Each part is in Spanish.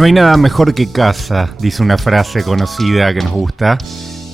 No hay nada mejor que casa, dice una frase conocida que nos gusta.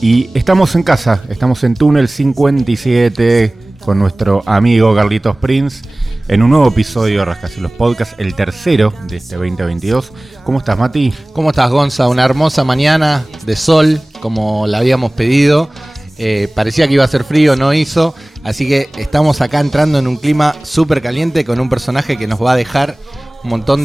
Y estamos en casa, estamos en Túnel 57 con nuestro amigo Carlitos Prince en un nuevo episodio de los Podcast, el tercero de este 2022. ¿Cómo estás, Mati? ¿Cómo estás, Gonza? Una hermosa mañana de sol, como la habíamos pedido. Eh, parecía que iba a ser frío, no hizo. Así que estamos acá entrando en un clima súper caliente con un personaje que nos va a dejar un montón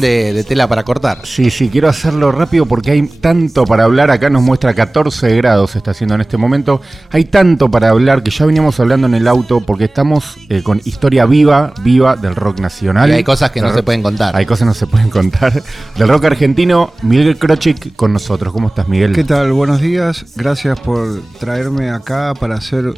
de, tela para cortar. Sí, sí, quiero hacerlo rápido porque hay tanto para hablar. Acá nos muestra 14 grados, está haciendo en este momento. Hay tanto para hablar que ya veníamos hablando en el auto porque estamos eh, con historia viva, viva del rock nacional. Y hay cosas que no se pueden contar. Hay cosas que no se pueden contar. Del rock argentino, Miguel Krochik con nosotros. ¿Cómo estás, Miguel? ¿Qué tal? Buenos días. Gracias por traerme acá para hacer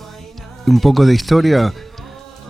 un poco de historia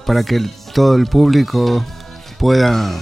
para que todo el público pueda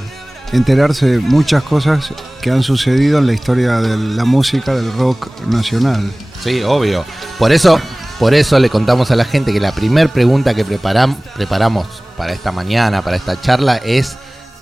enterarse de muchas cosas que han sucedido en la historia de la música del rock nacional. Sí, obvio. Por eso, por eso le contamos a la gente que la primera pregunta que preparam, preparamos para esta mañana, para esta charla, es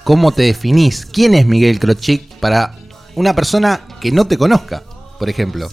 ¿cómo te definís? ¿Quién es Miguel Crochic para una persona que no te conozca, por ejemplo?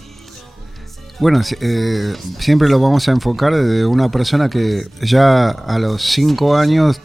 Bueno, eh, siempre lo vamos a enfocar desde una persona que ya a los cinco años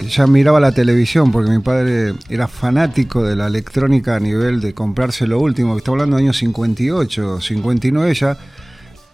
ya miraba la televisión porque mi padre era fanático de la electrónica a nivel de comprarse lo último. Estamos hablando de años 58, 59 ya.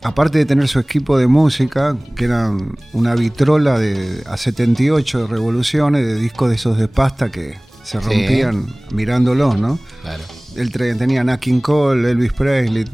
Aparte de tener su equipo de música, que eran una vitrola de a 78 revoluciones, de discos de esos de pasta que se rompían mirándolos, ¿no? Claro. Él tenía Nat King Cole, Elvis Presley,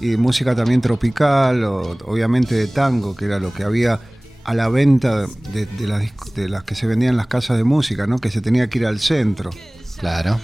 y música también tropical, o, obviamente de tango, que era lo que había a la venta de, las, de, las, que se vendían en las casas de música, ¿no? que se tenía que ir al centro. Claro.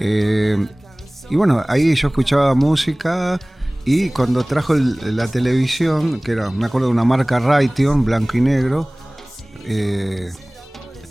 Eh, y bueno, ahí yo escuchaba música y cuando trajo la televisión, que era, me acuerdo de una marca Raytheon, blanco y negro, eh,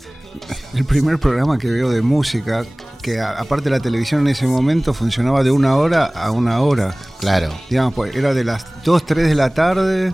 el primer programa que veo de música, que aparte la televisión en ese momento funcionaba de una hora a una hora. Claro. Digamos, pues era de las 2, 3 de la tarde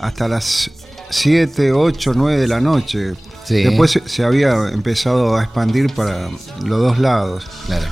hasta las 7, 8, 9 de la noche. Después se, había empezado a expandir para los dos lados. Claro.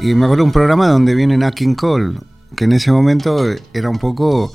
Y me acuerdo un programa donde viene Nat King Cole, que en ese momento era un poco.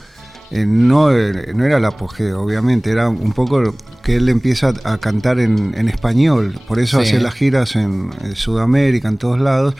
Eh, no, no era el apogeo, obviamente, era un poco que él empieza a cantar en, español. Por eso hacía las giras en, Sudamérica, en todos lados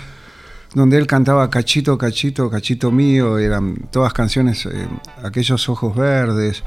donde él cantaba Cachito, Cachito, Cachito mío, eran todas canciones, eh, aquellos ojos verdes.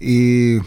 Y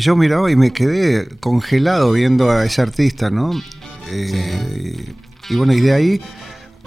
y yo miraba y me quedé congelado viendo a ese artista, ¿no? Eh, y, bueno, y de ahí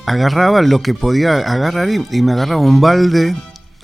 agarraba lo que podía agarrar y, me agarraba un balde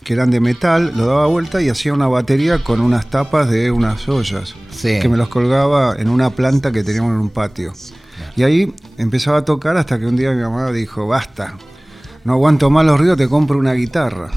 que eran de metal, lo daba vuelta y hacía una batería con unas tapas de unas ollas que me los colgaba en una planta que teníamos en un patio. Y ahí empezaba a tocar hasta que un día mi mamá dijo, basta, no aguanto más los ruidos, te compro una guitarra.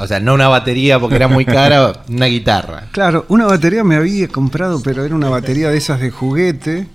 O sea, no una batería porque era muy cara, una guitarra. Claro, una batería me había comprado, pero era una batería de esas de juguete,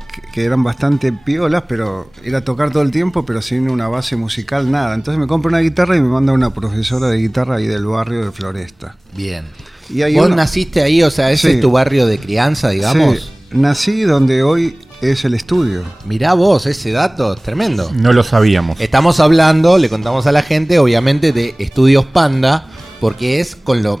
que, eran bastante piolas, pero era tocar todo el tiempo, pero sin una base musical, nada. Entonces me compro una guitarra y me manda una profesora de guitarra ahí del barrio de Floresta. Bien. Y ¿Vos naciste ahí? O sea, ¿ese es tu barrio de crianza, digamos? Sí. Nací donde hoy es el estudio. Mirá vos, ese dato tremendo. No lo sabíamos. Estamos hablando, le contamos a la gente, obviamente, de Estudios Panda, porque es con lo,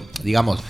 digamos,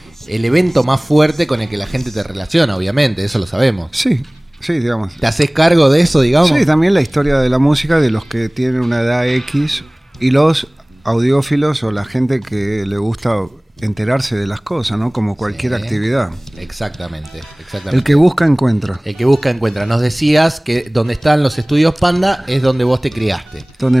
el evento más fuerte con el que la gente te relaciona, obviamente, eso lo sabemos. Sí, sí, digamos. ¿Te haces cargo de eso, digamos? Sí, también la historia de la música de los que tienen una edad X y los audiófilos o la gente que le gusta enterarse de las cosas, ¿no? Como cualquier actividad. Exactamente, exactamente. El que busca encuentra. El que busca encuentra. Nos decías que donde están los estudios Panda es donde vos te criaste. Donde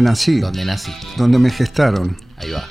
nací. Donde nací. Donde me gestaron. Ahí va.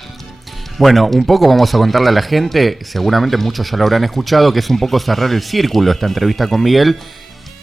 Bueno, un poco vamos a contarle a la gente, seguramente muchos ya lo habrán escuchado, que es un poco cerrar el círculo esta entrevista con Miguel,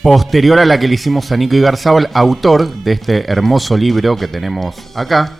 posterior a la que le hicimos a Nico Igarzábal, autor de este hermoso libro que tenemos acá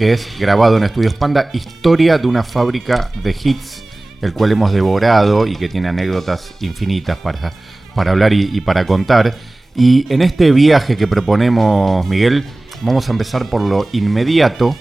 que es grabado en Estudios Panda, Historia de una fábrica de hits, el cual hemos devorado y que tiene anécdotas infinitas para, para hablar y, para contar. Y en este viaje que proponemos, Miguel, vamos a empezar por lo inmediato,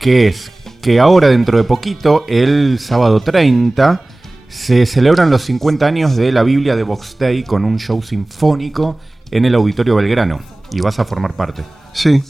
que es que ahora dentro de poquito, el sábado 30, se celebran los 50 años de la Biblia de Box Day con un show sinfónico en el Auditorio Belgrano. Y vas a formar parte. Sí,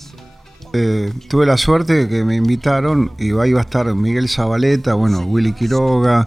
eh, tuve la suerte de que me invitaron y ahí va a estar Miguel Zabaleta, bueno, Willy Quiroga,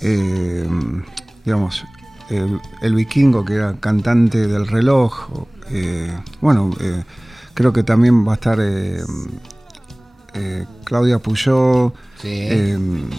eh, digamos, el, el vikingo que era cantante del reloj, eh, bueno, eh, creo que también va a estar eh, Claudia Puyó. Sí.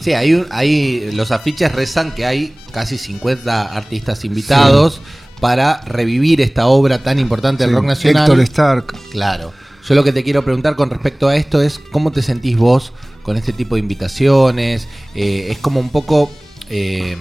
Sí, hay, un- hay los afiches rezan que hay casi 50 artistas invitados para revivir esta obra tan importante del sí, rock nacional. Héctor Stark. Claro. Yo lo que te quiero preguntar con respecto a esto es cómo te sentís vos con este tipo de invitaciones. Eh, es como un poco, eh,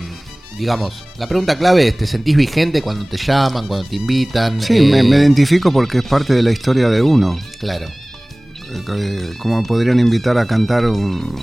digamos, la pregunta clave es, ¿te sentís vigente cuando te llaman, cuando te invitan? Sí, Eh, me, me identifico porque es parte de la historia de uno. Claro. Eh, Como podrían invitar a cantar un,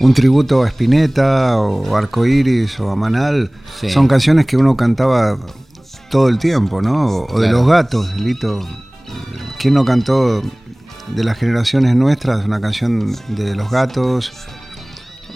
un tributo a Spinetta o Arcoiris o a Manal. Sí. Son canciones que uno cantaba todo el tiempo, ¿no? O, de los gatos, Lito. ¿Quién no cantó de las generaciones nuestras una canción de los gatos?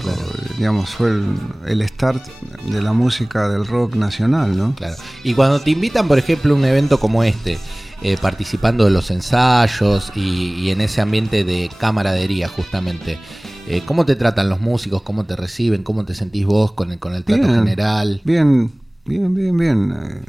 O, digamos, fue el, el start de la música del rock nacional, ¿no? Claro. Y cuando te invitan, por ejemplo, a un evento como este, eh, participando de los ensayos y, y en ese ambiente de camaradería, justamente, eh, ¿cómo te tratan los músicos? ¿Cómo te reciben? ¿Cómo te sentís vos con el, con el trato Bien. general? Bien, bien, bien, bien. Eh,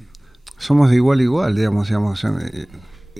somos de igual a igual, digamos, digamos.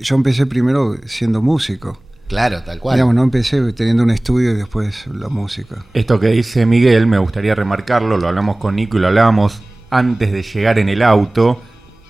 Yo empecé primero siendo músico. Claro, tal cual. Digamos, no empecé teniendo un estudio y después la música. Esto que dice Miguel, me gustaría remarcarlo, lo hablamos con Nico y lo hablábamos antes de llegar en el auto,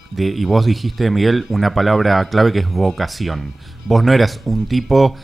de, y vos dijiste, Miguel, una palabra clave que es vocación. Vos no eras un tipo,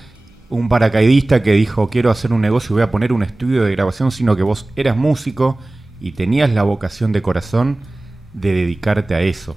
un paracaidista que dijo, quiero hacer un negocio y voy a poner un estudio de grabación, sino que vos eras músico y tenías la vocación de corazón de dedicarte a eso.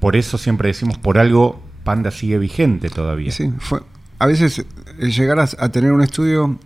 Por eso siempre decimos, por algo Panda sigue vigente todavía. Sí, fue, a veces el llegar a, a tener un estudio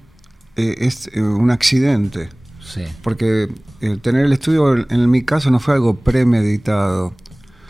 eh, es eh, un accidente. Sí, Porque el tener el estudio, en, mi caso, no fue algo premeditado.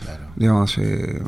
claro. digamos, eh,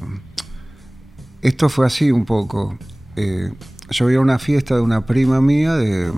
esto fue así un poco. Eh, yo había una fiesta de una prima mía de,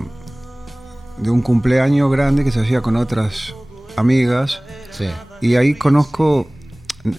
de un cumpleaños grande que se hacía con otras amigas Sí. y ahí conozco,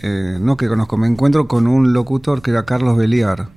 eh, no que conozco, me encuentro con un locutor que era Carlos Beliar,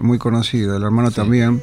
muy conocido, el hermano Sí. también,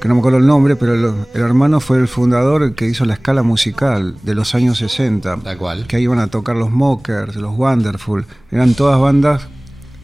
que no me acuerdo el nombre, pero el, el hermano fue el fundador que hizo la escala musical de los años 60 Tal cual. que ahí iban a tocar los Mockers, los Wonderful, eran todas bandas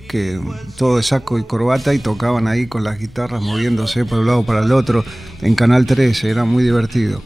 que todo de saco y corbata y tocaban ahí con las guitarras moviéndose por un lado para el otro en Canal 13, era muy divertido.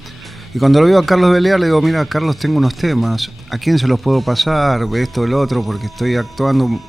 Y cuando lo veo a Carlos Belear le digo, mira Carlos, tengo unos temas, ¿a quién se los puedo pasar? Esto, el otro, porque estoy actuando.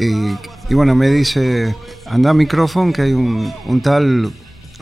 Y, y bueno, me dice, anda a micrófono que hay un, un tal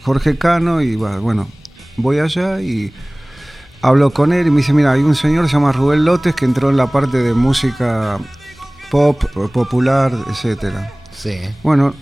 Jorge Cano y bueno, voy allá y hablo con él y me dice, mira, hay un señor que se llama Rubén Lotes que entró en la parte de música pop, popular, etcétera. Sí. Bueno,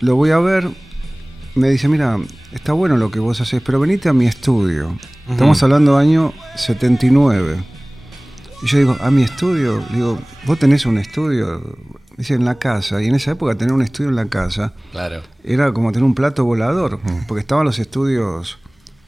lo voy a ver, me dice, mira, está bueno lo que vos haces, pero venite a mi estudio. Estamos hablando año 79. Y yo digo, ¿a mi estudio? Le digo, ¿vos tenés un estudio? Dice, en la casa. Y en esa época tener un estudio en la casa Claro. era como tener un plato volador, porque estaban los estudios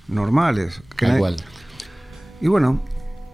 normales. que Tal cual. Y bueno,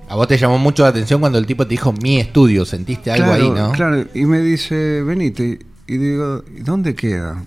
A vos te llamó mucho la atención cuando el tipo te dijo mi estudio, sentiste algo claro, ahí, ¿no? Claro, y me dice, venite. Y digo, ¿y dónde queda?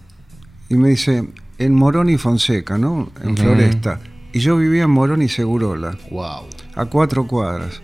Y me dice, en Morón y Fonseca, ¿no? En. Floresta. Y yo vivía en Morón y Segurola, Wow. a cuatro cuadras.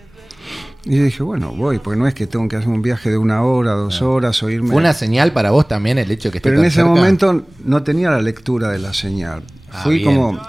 Y yo dije, bueno, voy, porque no es que tengo que hacer un viaje de una hora, dos horas, o irme. Fue una señal para vos también el hecho de que esté Pero en ese cerca? momento no tenía la lectura de la señal. Ah, Fui bien. como.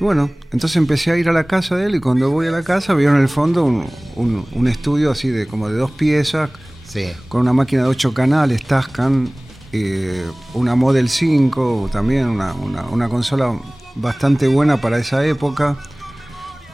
Bueno, entonces empecé a ir a la casa de él y cuando voy a la casa veo en el fondo un, un- un estudio así de como de dos piezas, Sí. con una máquina de ocho canales, Tascam, eh, una Model 5, también una, una- una consola bastante buena para esa época.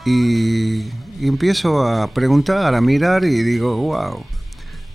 Y, y empiezo a preguntar, a mirar y digo, wow,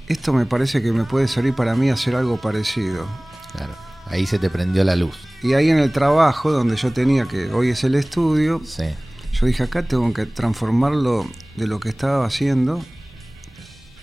esto me parece que me puede servir para mí hacer algo parecido. Claro. Ahí se te prendió la luz. Y ahí en el trabajo, donde yo tenía que, hoy es el estudio, Sí. yo dije, acá tengo que transformarlo de lo que estaba haciendo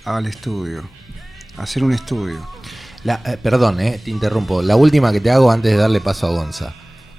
al estudio, hacer un estudio. La- eh, perdón, eh, te interrumpo. La última que te hago antes de darle paso a Gonza.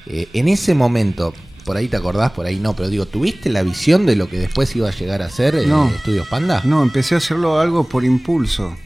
Eh, en ese momento, por ahí te acordás, por ahí no, pero digo, ¿tuviste la visión de lo que después iba a llegar a ser eh, No. Estudios Panda? No, empecé a hacerlo algo por impulso.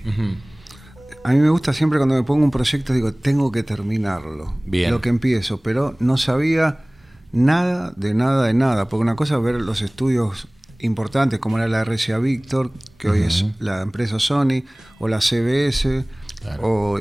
A mí me gusta siempre cuando me pongo un proyecto, digo, tengo que terminarlo. Bien. Lo que empiezo, pero no sabía nada de nada de nada. Porque una cosa es ver los estudios importantes, como era la RCA Victor, que hoy es la empresa Sony, o la CBS, Claro. o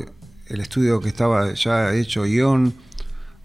el estudio que estaba ya hecho Ion,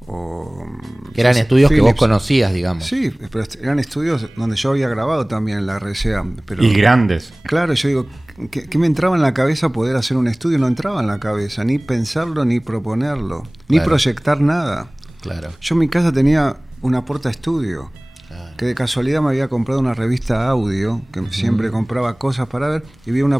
o... Que eran estudios que vos conocías, digamos. Sí, pero eran estudios donde yo había grabado también en la RCA. Pero Y grandes. Claro, yo digo, ¿qué, qué me entraba en la cabeza poder hacer un estudio? No entraba en la cabeza, ni pensarlo, ni proponerlo, ni proyectar nada. Claro. Yo en mi casa tenía una porta estudio, Claro. que de casualidad me había comprado una revista audio, que siempre compraba cosas para ver, y vi una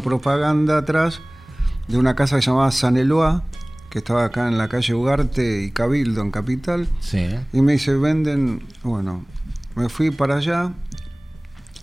propaganda atrás de una casa que se llamaba San Eloy, que estaba acá en la calle Ugarte y Cabildo, en Capital, Sí. y me dice, venden, bueno, me fui para allá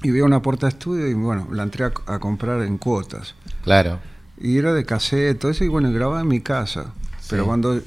y vi una porta estudio y bueno, la entré a, a comprar en cuotas. Claro. Y era de cassette, todo eso, y bueno, grababa en mi casa. Pero cuando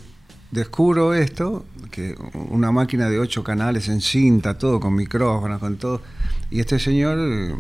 descubro esto, que una máquina de ocho canales en cinta, todo con micrófonos, con todo, y este señor eh,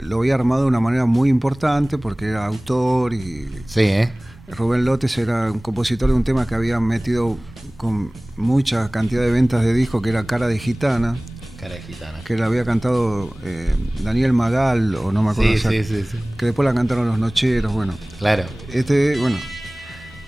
lo había armado de una manera muy importante porque era autor y Sí, ¿eh? Rubén López era un compositor de un tema que había metido con mucha cantidad de ventas de discos, que era Cara de Gitana, Cara de gitana. que la había cantado eh, Daniel Magal, o no me acuerdo, Sí, sí, sí, sí. que después la cantaron los Nocheros, bueno. Claro. Este, bueno,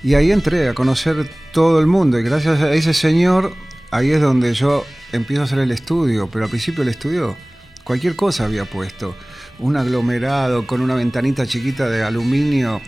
y ahí entré a conocer todo el mundo, y gracias a ese señor, ahí es donde yo empiezo a hacer el estudio, pero al principio el estudio, cualquier cosa había puesto, un aglomerado con una ventanita chiquita de aluminio,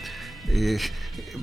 eh,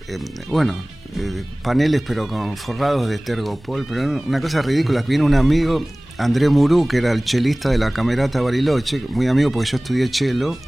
eh, bueno, eh, paneles pero con forrados de tergopol, pero una cosa ridícula, viene un amigo, André Murú, que era el chelista de la Camerata Bariloche, muy amigo porque yo estudié chelo,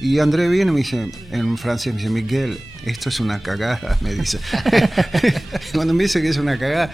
y André viene y me dice, en francés, me dice, Miguel, esto es una cagada, me dice. Cuando me dice que es una cagada,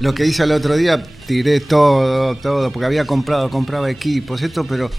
lo que hice el otro día, tiré todo, todo, porque había comprado, compraba equipos, esto, pero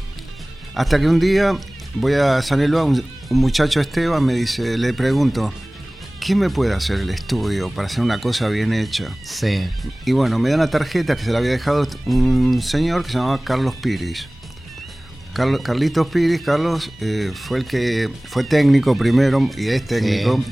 hasta que un día voy a San Eloy, un, un muchacho Esteban me dice, le pregunto, ¿quién me puede hacer el estudio para hacer una cosa bien hecha? Sí. Y bueno, me da una tarjeta que se la había dejado un señor que se llamaba Carlos Piris. Carlos, Carlitos Piris, Carlos, eh, fue el que fue técnico primero y es técnico,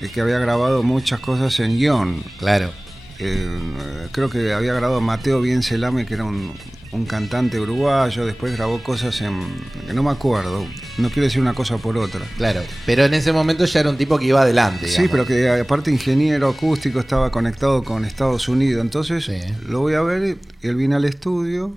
el que había grabado muchas cosas en guion. Claro. Eh, creo que había grabado a Mateo Biencelame, que era un, un cantante uruguayo, después grabó cosas en... que no me acuerdo, no quiero decir una cosa por otra. Claro. Pero en ese momento ya era un tipo que iba adelante. Sí, pero que aparte ingeniero acústico estaba conectado con Estados Unidos. Entonces Sí. lo voy a ver y él viene al estudio,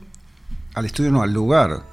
al estudio no, al lugar.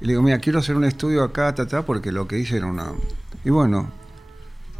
Y le digo, mira, quiero hacer un estudio acá, ta, ta, porque lo que hice era una... Y bueno,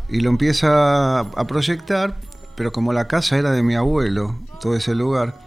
y lo empieza a proyectar, pero como la casa era de mi abuelo, todo ese lugar,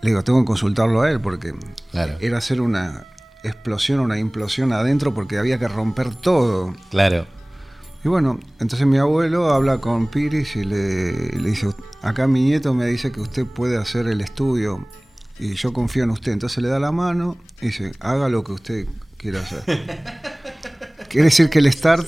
le digo, tengo que consultarlo a él, porque Claro. era hacer una explosión, una implosión adentro, porque había que romper todo. Claro. Y bueno, entonces mi abuelo habla con Piris y le, le dice, acá mi nieto me dice que usted puede hacer el estudio y yo confío en usted. Entonces le da la mano y dice, haga lo que usted quiera hacer. Quiere decir que el start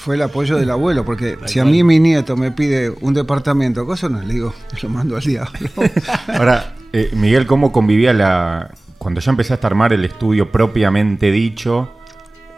fue el apoyo del abuelo, porque si a mí mi nieto me pide un departamento, cosas, no le digo, lo mando al diablo. Ahora, eh, Miguel, ¿cómo convivía la. Cuando ya empezaste a armar el estudio propiamente dicho,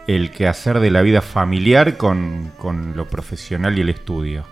el quehacer de la vida familiar con, con lo profesional y el estudio?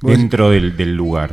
Dentro del, del lugar.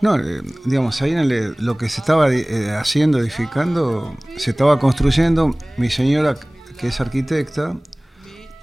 No, eh, digamos, ahí en el- lo que se estaba eh, haciendo, edificando, se estaba construyendo. Mi señora, que es arquitecta,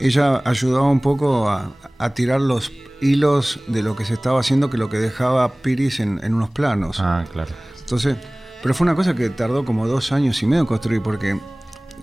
ella ayudaba un poco a, a tirar los hilos de lo que se estaba haciendo, que lo que dejaba Piris en, en unos planos. Ah, claro. Entonces, pero fue una cosa que tardó como dos años y medio en construir, porque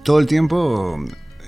todo el tiempo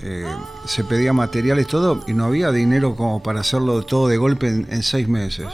eh, se pedía materiales, todo, y no había dinero como para hacerlo todo de golpe en, en seis meses.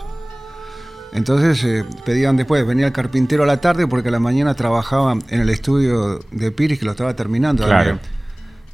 Entonces eh, pedían después, venía el carpintero a la tarde porque a la mañana trabajaba en el estudio de Piris, que lo estaba terminando, Claro. también,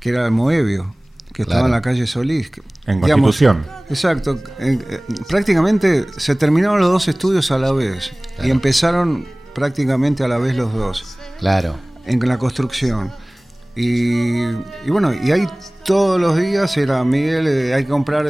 que era el Moebio, que estaba en la calle Solís. que- En Constitución. Exacto. En- eh, prácticamente se terminaron los dos estudios a la vez Claro. y empezaron prácticamente a la vez los dos Claro. en la construcción. Y, y bueno, y ahí todos los días era, Miguel, eh, hay que comprar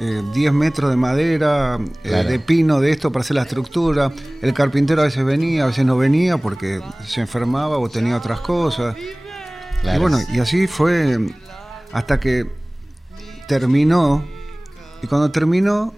eh, 10 metros de madera, eh, Claro. de pino, de esto para hacer la estructura. El carpintero a veces venía, a veces no venía porque se enfermaba o tenía otras cosas. Claro. Y bueno, y así fue hasta que terminó Y cuando terminó,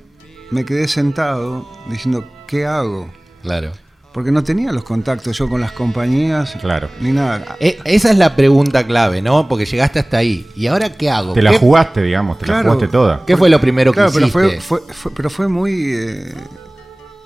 me quedé sentado diciendo, ¿qué hago? Claro. Porque no tenía los contactos yo con las compañías, Claro. ni nada. E- esa es la pregunta clave, ¿no? Porque llegaste hasta ahí. ¿Y ahora qué hago? Te la ¿Qué, jugaste, digamos, te la jugaste toda. qué fue lo primero Claro, que pero hiciste? fue, fue- fue- pero fue muy, eh,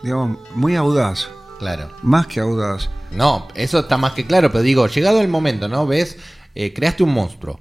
digamos, muy audaz, Claro. más que audaz. No, eso está más que claro, pero digo, llegado el momento, ¿no? ¿Ves? Eh, creaste un monstruo.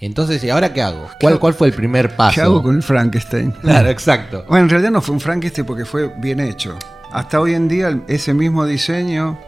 Entonces, ¿y ahora qué hago? ¿Cuál, cuál fue el primer paso? ¿Qué hago con el Frankenstein? Claro, exacto. Bueno, en realidad no fue un Frankenstein porque fue bien hecho. Hasta hoy en día ese mismo diseño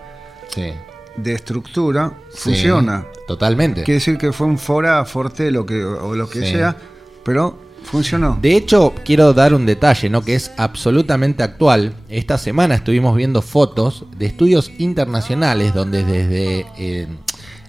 Sí. de estructura Sí, funciona. Totalmente. Quiere decir que fue un fora forte lo que, o lo que Sí. sea, pero funcionó. De hecho, quiero dar un detalle, ¿no? Que es absolutamente actual. Esta semana estuvimos viendo fotos de estudios internacionales donde desde eh,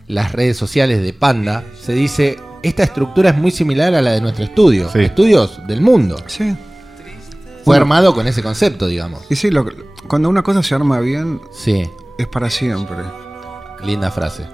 las redes sociales de Panda se dice esta estructura es muy similar a la de nuestro estudio. Sí. Estudios del mundo. Sí. Fue Bueno. armado con ese concepto, digamos. Y sí, lo- cuando una cosa se arma bien, Sí, es para siempre. linda frase.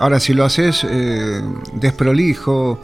Ahora, si lo haces eh, desprolijo,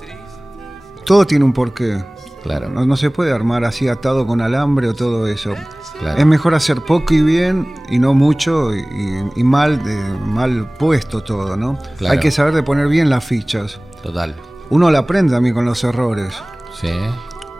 todo tiene un porqué. Claro. No, no se puede armar así atado con alambre o todo eso. Claro. Es mejor hacer poco y bien y no mucho y, y- y mal, de- mal puesto todo, ¿no? Claro. Hay que saber de poner bien las fichas. Total. Uno la aprende a mí con los errores. Sí.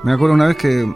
Me acuerdo una vez que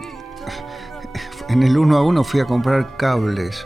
en el uno a uno fui a comprar cables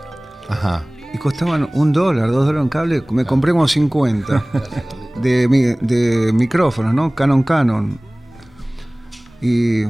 Ajá. y costaban un dólar, dos dólares en cable. Me compré como 50 de, de micrófonos, ¿no? Canon Canon. Y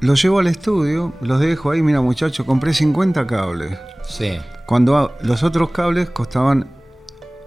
los llevo al estudio, los dejo ahí, mira muchacho, compré 50 cables. Sí. Cuando los otros cables costaban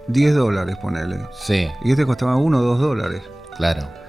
10 dólares, ponele. Sí. Y este costaba 1 o 2 dólares. Claro.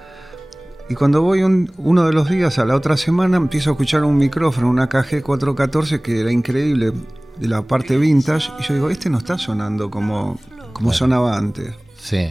Y cuando voy un- uno de los días a la otra semana, empiezo a escuchar un micrófono, una KG 414 que era increíble, de la parte vintage. Y yo digo, este no está sonando como, como sonaba antes. Sí.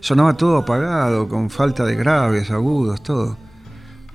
Sonaba todo apagado, con falta de graves, agudos, todo.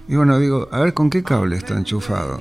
Y bueno, digo, a ver con qué cable está enchufado.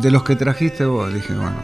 De los que trajiste vos, dije, bueno,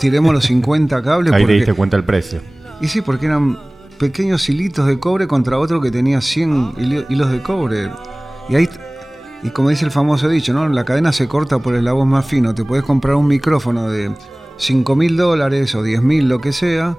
tiremos los 50 cables. Ahí te porque- diste cuenta el precio. y sí, porque eran pequeños hilitos de cobre contra otro que tenía 100 hili- hilos de cobre. Y ahí, y como dice el famoso dicho, ¿no? La cadena se corta por el eslabón más fino. Te puedes comprar un micrófono de 5 mil dólares o 10 mil, lo que sea,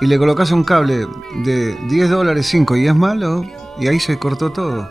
y le colocas un cable de 10 dólares, 5 y es malo, y ahí se cortó todo.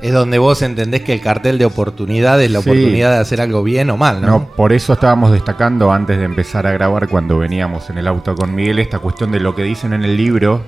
Es donde vos entendés que el cartel de oportunidad es la Sí. oportunidad de hacer algo bien o mal, ¿no? No, por eso estábamos destacando antes de empezar a grabar cuando veníamos en el auto con Miguel esta cuestión de lo que dicen en el libro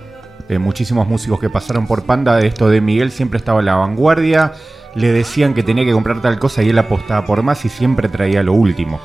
de muchísimos músicos que pasaron por Panda, de esto de Miguel siempre estaba a la vanguardia, le decían que tenía que comprar tal cosa y él apostaba por más y siempre traía lo último.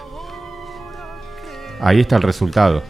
Ahí está el resultado.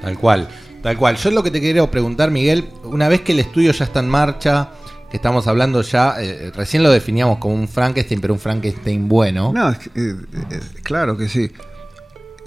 Tal cual, tal cual. Yo lo que te quiero preguntar, Miguel, una vez que el estudio ya está en marcha, que estamos hablando ya, eh, recién lo definíamos como un Frankenstein, pero un Frankenstein bueno. No, es que, eh, eh, claro que sí.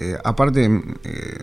Eh, aparte, eh,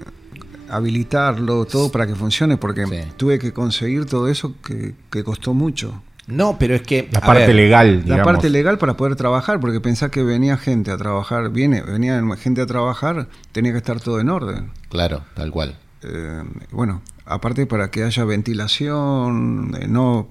habilitarlo, todo para que funcione, porque Sí. tuve que conseguir todo eso que, que costó mucho. No, pero es que. La parte ver, legal, La digamos. parte legal para poder trabajar, porque pensá que venía gente a trabajar, viene, venía gente a trabajar, tenía que estar todo en orden. Claro, tal cual. Eh, bueno, aparte para que haya ventilación, eh, no,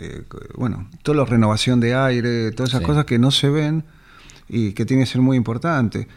eh, bueno, toda la renovación de aire, todas esas Sí. cosas que no se ven y que tiene que ser muy importante.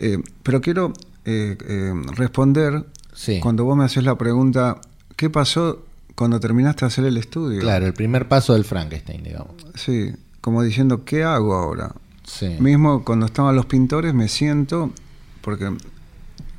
Eh, pero quiero eh, eh, responder Sí. cuando vos me haces la pregunta, ¿qué pasó cuando terminaste de hacer el estudio? Claro, el primer paso del Frankenstein, digamos. Sí, como diciendo, ¿qué hago ahora? Sí. Mismo cuando estaban los pintores me siento, porque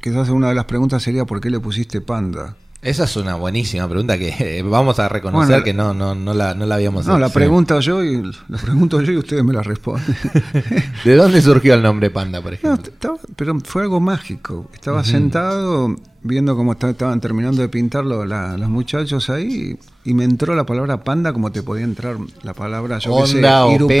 quizás una de las preguntas sería ¿por qué le pusiste panda? Esa es una buenísima pregunta que eh, vamos a reconocer Bueno, que no, no, no, la, no la habíamos No, la hecho. pregunta yo y la pregunto yo y ustedes me la responden. ¿De dónde surgió el nombre Panda, por No, ejemplo? estaba- pero fue algo mágico. Estaba sentado viendo cómo esta- estaban terminando de pintarlo la- los muchachos ahí y me entró la palabra panda como te podía entrar la palabra yo qué sé, Onda o irupé.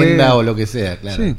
penda o lo que sea, claro. Sí.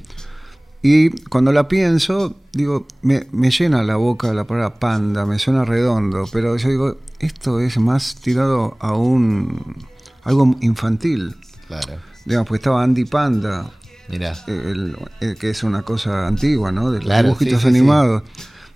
Y cuando la pienso, digo, me, me llena la boca la palabra panda, me suena redondo, pero yo digo, esto es más tirado a un algo infantil. Claro. Digamos, porque estaba Andy Panda, Mirá. el- el- que es una cosa antigua, ¿no? De los dibujitos sí, sí, animados.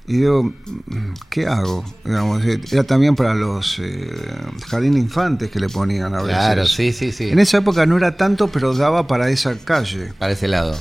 Y digo, ¿qué hago? Digamos, eh, era también para los eh, jardines infantes que le ponían a veces. Claro, sí, sí, sí. En esa época no era tanto, pero daba para esa calle. Para ese lado.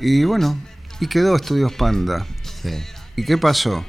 Y bueno, Y quedó Estudios Panda. Sí. ¿Y qué pasó?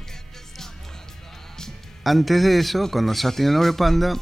Antes de eso, cuando ya tenía el nombre Panda,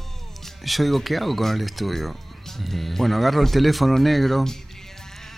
yo digo, ¿qué hago con el estudio? Bueno, agarro el teléfono negro,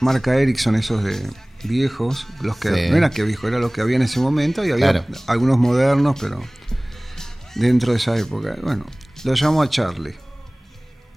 marca Ericsson, esos de viejos, los que Sí. no era que viejo, era los que había en ese momento y había Claro. algunos modernos, pero dentro de esa época. Bueno, lo llamo a Charlie.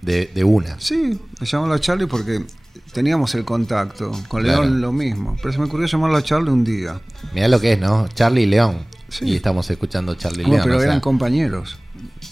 De, de una. Sí, le llamamos a Charlie porque teníamos el contacto. Con Claro. León lo mismo. Pero se me ocurrió llamarlo a Charlie un día. Mirá lo que es, ¿no? Charlie y León. Sí. Y estamos escuchando Charlie y Bueno, León. pero o sea, eran compañeros.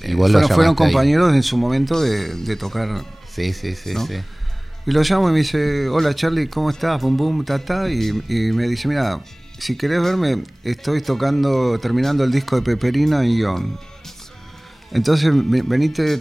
y vos fueron, fueron ahí. compañeros en su momento de, de tocar. Sí, sí, sí, ¿no? sí. Y lo llamo y me dice, hola Charlie, ¿cómo estás? Bum, bum, ta, ta. Y, y me dice, mira, si querés verme, estoy tocando, terminando el disco de Peperina en Ion. Entonces, ve- venite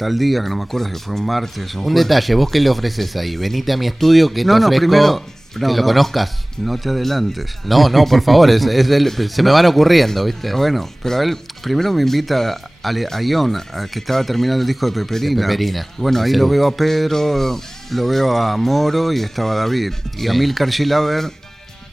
tal día, que no me acuerdo si fue un martes o Un jueves. detalle, ¿vos qué le ofreces ahí? Venite a mi estudio, que No, te no, ofrezco primero- que no, lo no. conozcas. No te adelantes. No, no, por favor, es, es del- se me van ocurriendo, ¿viste? Bueno, pero él primero me invita a, Ion, a que estaba terminando el disco de Peperina. De Peperina, Bueno, ahí lo veo a Pedro, lo veo a Moro y estaba David. Y a. Milcar Gilaber,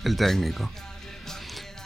el técnico.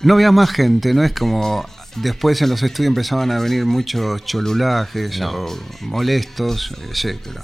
No había más gente, no es como después en los estudios empezaban a venir muchos cholulajes No. o molestos, etcétera.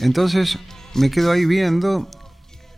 Entonces me quedo ahí viendo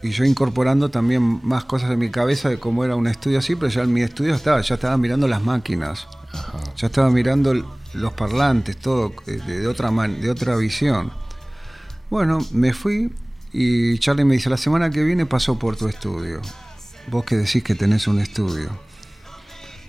y yo incorporando también más cosas en mi cabeza de cómo era un estudio así, pero ya en mi estudio estaba, ya estaba mirando las máquinas, Ajá. ya estaba mirando los parlantes, todo eh, de, de otra man- de otra visión. Bueno, me fui y Charlie me dice, la semana que viene paso por tu estudio. Vos que decís que tenés un estudio.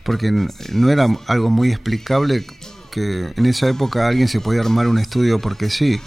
Porque no era algo muy explicable que en esa época alguien se podía armar un estudio porque sí.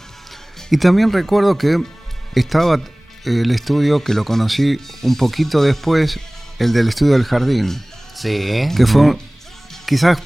Y también recuerdo que estaba eh, el estudio que lo conocí un poquito después, el del estudio del jardín, Sí. que fue quizás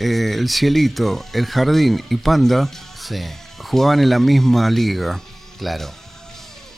eh, el cielito, el jardín y Panda Sí, jugaban en la misma liga. claro.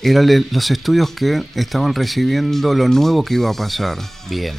Eran los estudios que estaban recibiendo lo nuevo que iba a pasar. Bien.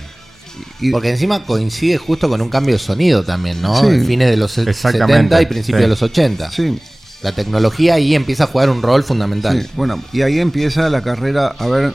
Y- Porque encima coincide justo con un cambio de sonido también, ¿no? Sí. Fines de los se- Exactamente, 70 y principios sí. de los 80. sí, La tecnología ahí empieza a jugar un rol fundamental. sí, bueno, y ahí empieza la carrera a ver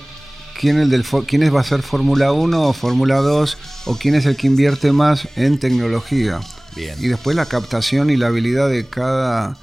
quién, el del, quién es- va a ser Fórmula 1 o Fórmula 2 o quién es el que invierte más en tecnología. Bien. Y después la captación y la habilidad de cada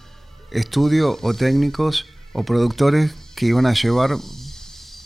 estudio o técnicos o productores que iban a llevar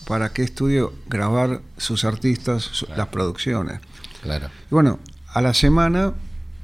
para qué estudio grabar sus artistas, su- las producciones. Claro. Y bueno, a la semana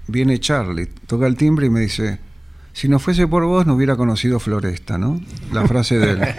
viene Charlie, toca el timbre y me dice, si no fuese por vos no hubiera conocido Floresta, ¿no? La frase de él.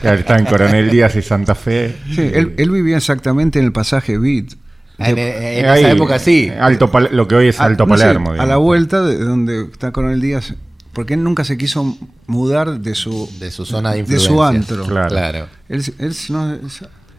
Claro, está en Coronel Díaz y Santa Fe. Sí, él, él vivía exactamente en el pasaje Beat. En, en Ahí, esa época sí. Alto lo que hoy es A- Alto no sé, Palermo. a la vuelta de donde está Coronel Díaz, porque él nunca se quiso mudar de su, De su zona de de influencia. su antro. Claro. Claro. Él, él no-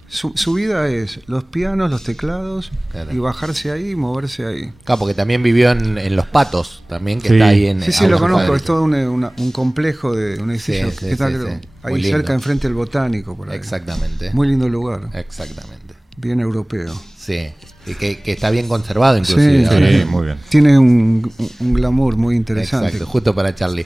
su, su vida es los pianos, los teclados Claro. y bajarse ahí y moverse ahí. Claro, porque también vivió en, en Los Patos, también, que Sí. está ahí en... Sí, sí, lo conozco, es todo un, una- un complejo de un edificio Sí, sí, que está sí, creo, sí. ahí Muy lindo. cerca, enfrente del botánico, por ahí. Exactamente. Muy lindo lugar, Exactamente. bien europeo. Sí. Y que, que está bien conservado inclusive. Sí, muy bien. Tiene un, un glamour muy interesante. Exacto, justo para Charlie.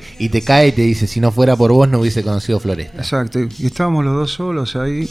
Y te cae y te dice, si no fuera por vos no hubiese conocido Floresta. Exacto, y estábamos los dos solos ahí.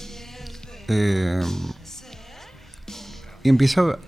eh, y empezaba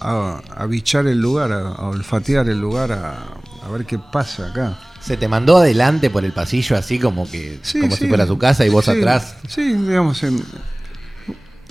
a, a bichar el lugar, a, a olfatear el lugar, a, a ver qué pasa acá. Se te mandó adelante por el pasillo así como que Sí, como sí. si fuera su casa y vos Sí, atrás. Sí, digamos. en-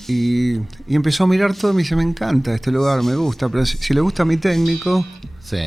y, y empezó a mirar todo y me dice, me encanta este lugar, me gusta, pero si, si le gusta a mi técnico, Sí.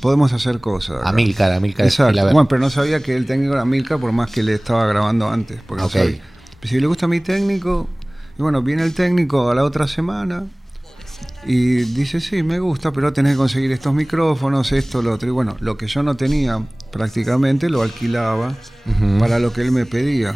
podemos hacer cosas. acá". Amílcar, Amílcar Exacto. Gilaber. Bueno, pero no sabía que el técnico era Milka por más que le estaba grabando antes. Porque no Ok. sabía. Pero si le gusta a mi técnico, y bueno, viene el técnico a la otra semana y dice, sí, me gusta, pero tenés que conseguir estos micrófonos, esto, lo otro. Y bueno, lo que yo no tenía prácticamente lo alquilaba para lo que él me pedía.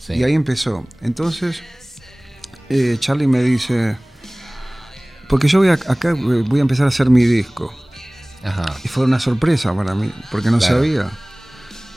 Sí. Y ahí empezó. Entonces, eh, Charlie me dice, porque yo voy a- acá eh, voy a empezar a hacer mi disco. Ajá. Y fue una sorpresa para mí, porque no Claro. sabía.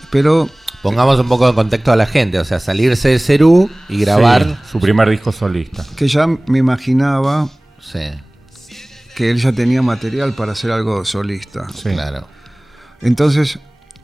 Pero Pongamos un poco de contexto a la gente, o sea, salirse de Cerú y grabar. Sí, su primer disco solista. que ya me imaginaba Sí, que él ya tenía material para hacer algo solista. Sí. claro. Entonces,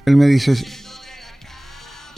él me dice,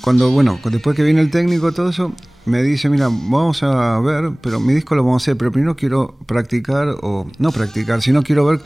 cuando, bueno, después que viene el técnico, todo eso, me dice, mira, vamos a ver, pero mi disco lo vamos a hacer, pero primero quiero practicar, o no practicar, sino quiero ver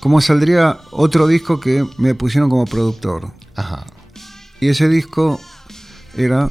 cómo saldría otro disco que me pusieron como productor. Ajá. Y ese disco era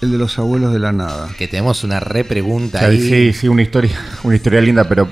el de los abuelos de la nada. Que tenemos una repregunta O sea, ahí. sí, sí, una historia, una historia linda, pero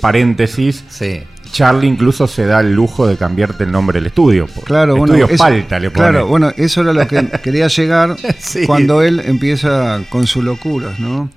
paréntesis. Sí. Charlie incluso se da el lujo de cambiarte el nombre del estudio. Claro, bueno, estudio eso- Palta le pone. claro, bueno, eso era lo que quería llegar Sí. cuando él empieza con sus locuras, ¿no?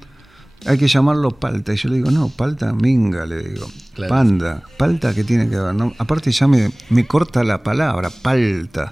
Hay que llamarlo palta. Y yo le digo, no, palta minga, le digo. Claro. Panda. Palta, ¿qué tiene que ver? No? Aparte ya me, me corta la palabra, palta.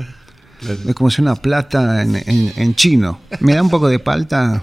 Es como si una plata en, en- en chino. Me da un poco de palta.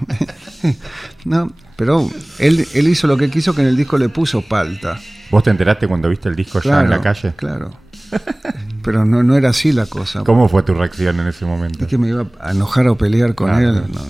no, pero él, él hizo lo que quiso, que en el disco le puso palta. ¿Vos te enteraste cuando viste el disco ya en la calle? Claro. Pero no, no era así la cosa. ¿Cómo fue tu reacción en ese momento? Es que me iba a enojar o pelear con Claro. él. No,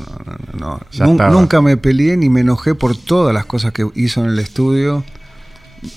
no, no, no. Nunca me peleé ni me enojé por todas las cosas que hizo en el estudio.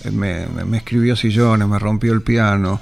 Eh, Me, me- me escribió sillones, me rompió el piano.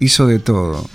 Hizo de todo.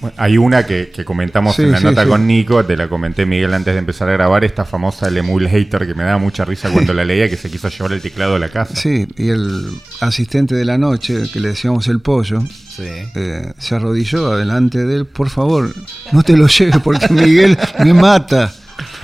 Bueno, hay una que, que comentamos Sí, en la sí, nota sí. con Nico, te la comenté Miguel antes de empezar a grabar, esta famosa el emulator que me daba mucha risa cuando la leía, que se quiso llevar el teclado de la casa. Sí, y el asistente de la noche, que le decíamos el pollo, Sí. eh, se arrodilló adelante de él. Por favor, no te lo lleves porque Miguel me mata.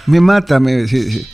Me mata. Me, sí, sí.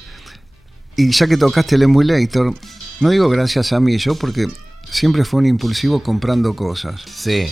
Y ya que tocaste el emulator, no digo gracias a mí, yo porque siempre fue un impulsivo comprando cosas. Sí.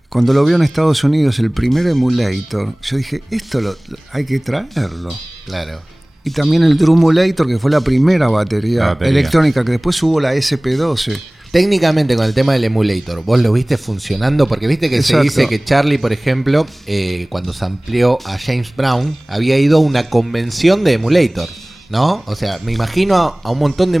Cuando lo vio en Estados Unidos, el primer emulator, yo dije, esto lo, lo- hay que traerlo. Claro. Y también el Drumulator, que fue la primera batería, La batería. electrónica, que después hubo la SP12. Técnicamente con el tema del emulator, ¿vos lo viste funcionando? Porque viste que Exacto. se dice que Charlie, por ejemplo, eh, cuando se amplió a James Brown, había ido a una convención de emulator, ¿no? O sea, me imagino a, a un montón de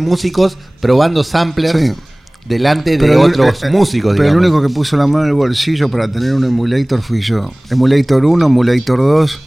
músicos probando samplers Sí. Delante de otros eh, eh, músicos, Pero el único que puso la mano en el bolsillo para tener un emulator fui yo. Emulator 1, emulator 2.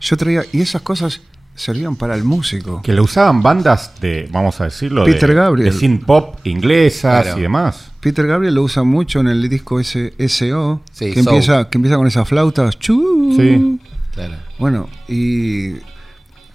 Yo traía. Y esas cosas servían para el músico. Que lo usaban bandas de, vamos a decirlo, Peter de, Gabriel. de synth pop inglesas Claro. y demás. Peter Gabriel lo usa mucho en el disco ese SO, Sí, que, empieza, que empieza con esas flautas. Chu. Sí. Claro. Bueno, y,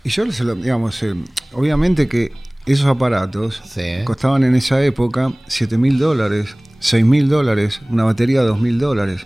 y yo digamos, eh, obviamente que esos aparatos Sí. costaban en esa época 7 mil dólares, 6 mil dólares, una batería 2 mil dólares.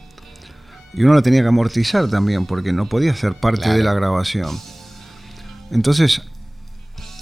Y uno lo tenía que amortizar también, porque no podía ser parte Claro. de la grabación. Entonces,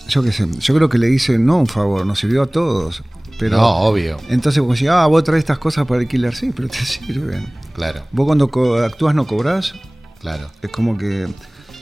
yo qué sé, yo creo que le hice no un favor, nos sirvió a todos. Pero, no, obvio. Entonces, vos decís, ah, vos traes estas cosas para alquilar, sí, pero te sirven. Claro, Vos cuando actúas no cobrás, claro. es como que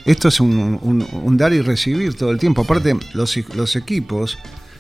esto es un, un- un dar y recibir todo el tiempo. Aparte, los, los equipos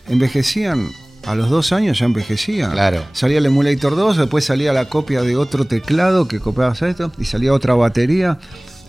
envejecían, a los dos años ya envejecían. Claro. Salía el emulator 2, después salía la copia de otro teclado que copiabas a esto, y salía otra batería.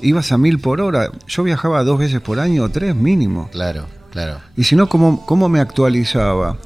Ibas a mil por hora. Yo viajaba dos veces por año, o tres mínimo. Claro, claro. Y si no, ¿cómo, cómo me actualizaba?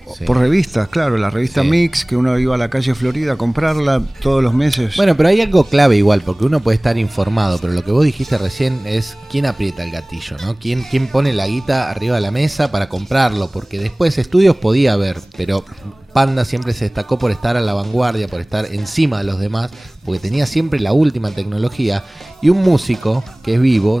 Sí. Por revistas, claro, la revista Sí. Mix, que uno iba a la calle Florida a comprarla todos los meses. Bueno, pero hay algo clave igual, porque uno puede estar informado, pero lo que vos dijiste recién es quién aprieta el gatillo, ¿no? ¿Quién, quién pone la guita arriba de la mesa para comprarlo? Porque después estudios podía haber, pero Panda siempre se destacó por estar a la vanguardia, por estar encima de los demás, porque tenía siempre la última tecnología. Y un músico que es vivo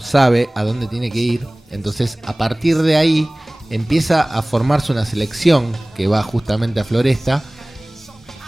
sabe a dónde tiene que ir, entonces a partir de ahí empieza a formarse una selección que va justamente a Floresta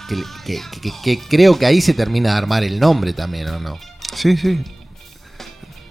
que, que- que- que creo que ahí se termina de armar el nombre también, ¿o no? Sí, sí.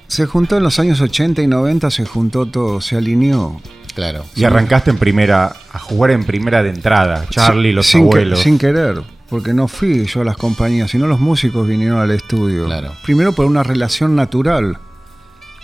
Se juntó en los años 80 y 90, se juntó todo, se alineó. Claro. Y arrancaste en primera, a jugar en primera de entrada, Charlie, Sin- los sin que- abuelos. sin querer, porque no fui yo a las compañías, sino los músicos vinieron al estudio. Claro. Primero por una relación natural.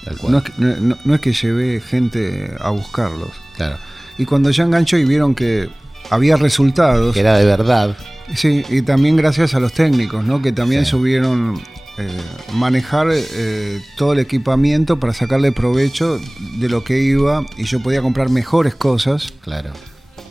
Tal cual. No es, que, no- no es que llevé gente a buscarlos. Claro. Y cuando ya enganchó y vieron que había resultados, Que era de verdad. Sí, y también gracias a los técnicos, ¿no? Que también Sí. subieron eh, manejar eh, todo el equipamiento para sacarle provecho de lo que iba y yo podía comprar mejores cosas, Claro.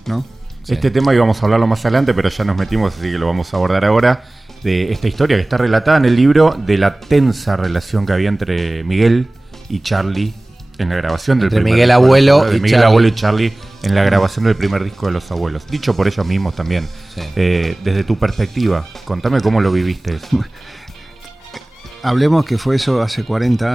¿no? Sí. Este tema íbamos a hablarlo más adelante, pero ya nos metimos, así que lo vamos a abordar ahora. De esta historia que está relatada en el libro de la tensa relación que había entre Miguel y Charlie en la grabación del Entre primer Miguel disco de los Abuelo de y Miguel Charlie. Abuelo y Charlie en la grabación del primer disco de los abuelos. Dicho por ellos mismos también. Sí. Eh, desde tu perspectiva, contame cómo lo viviste eso. Hablemos que fue eso hace 40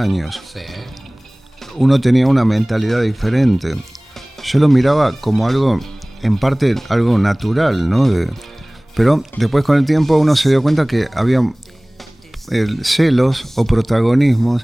años. Sí. uno tenía una mentalidad diferente. Yo lo miraba como algo, en parte, algo natural, ¿no? De- pero después con el tiempo uno se dio cuenta que había eh, celos o protagonismos,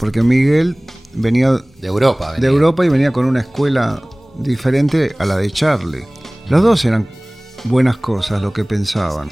porque Miguel venía De Europa. de. Europa y venía con una escuela diferente a la de Charlie. Los dos eran buenas cosas, lo que pensaban.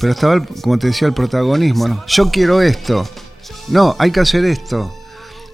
Pero estaba, el- como te decía, el protagonismo. ¿no? Yo quiero esto. No, hay que hacer esto.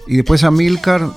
Y después Amilcar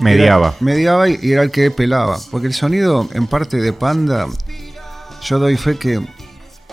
Mediaba. era- mediaba y y era el que pelaba. Porque el sonido, en parte de Panda, yo doy fe que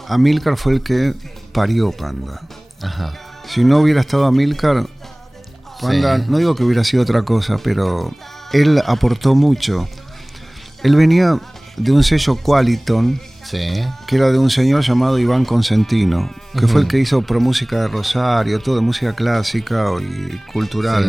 Amilcar fue el que parió Panda. Ajá. Si no hubiera estado Amilcar, Panda, Sí. no digo que hubiera sido otra cosa, pero él aportó mucho. Él venía de un sello Qualiton, Sí. que era de un señor llamado Iván Consentino, que fue el que hizo Pro Música de Rosario, todo de música clásica y cultural.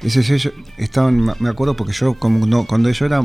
Sí. Ese sello, estaban, me acuerdo porque yo como no- cuando yo era,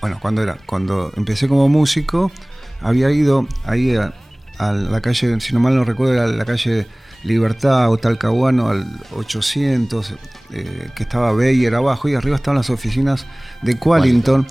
bueno, cuando era, cuando empecé como músico, había ido ahí a, a la calle, si no mal no recuerdo, era la calle Libertad o Talcahuano al 800, eh, que estaba Bayer abajo y arriba estaban las oficinas de Qualington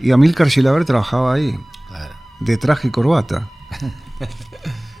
y Amilcar Gilaber trabajaba ahí, Claro. de traje y corbata.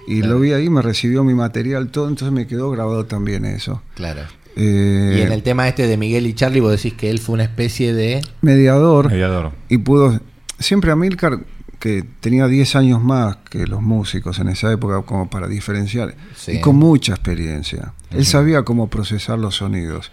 Y lo vi ahí, me recibió mi material, todo, entonces me quedó grabado también eso. Claro. Eh, Y en el tema este de Miguel y Charlie, vos decís que él fue una especie de. mediador. Mediador. y pudo siempre Amilcar que tenía 10 años más que los músicos en esa época como para diferenciar Sí. y con mucha experiencia él sabía cómo procesar los sonidos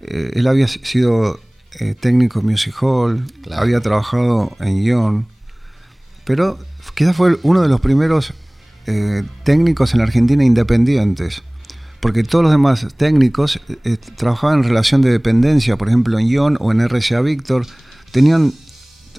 Eh, él había si- sido eh, técnico en music hall Claro. había trabajado en Ion pero quizás fue uno de los primeros eh, técnicos en la Argentina independientes porque todos los demás técnicos trabajaban en relación de dependencia, por ejemplo en Ion o en RCA Víctor, tenían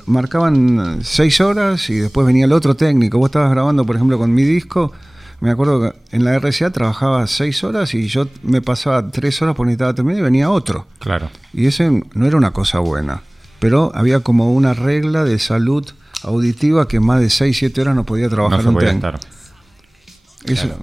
marcaban seis horas y después venía el otro técnico. Vos estabas grabando, por ejemplo, con mi disco, me acuerdo que en la RCA trabajaba seis horas y yo me pasaba tres horas porque necesitaba terminar y venía otro. Claro. Y ese no era una cosa buena, pero había como una regla de salud auditiva que más de seis, siete horas no podía trabajar No se un podía técnico. estar. Eso-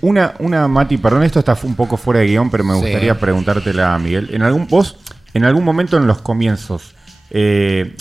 Una, una, Mati, perdón, esto está un poco fuera de guion, pero me Sí. gustaría preguntártela, Miguel. En algún vos, en algún momento en los comienzos, eh,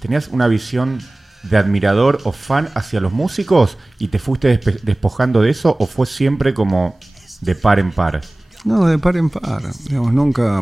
¿tenías una visión de admirador o fan hacia los músicos y te fuiste despojando de eso o fue siempre como de par en par? No, de par en par. Digamos, nunca,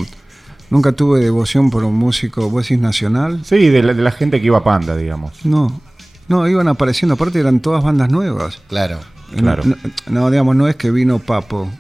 nunca tuve devoción por un músico, vos decís nacional. Sí, de la, de la gente que iba a Panda, digamos. No, no, iban apareciendo, aparte eran todas bandas nuevas. Claro, Claro. No, no, digamos, no es que vino Papo.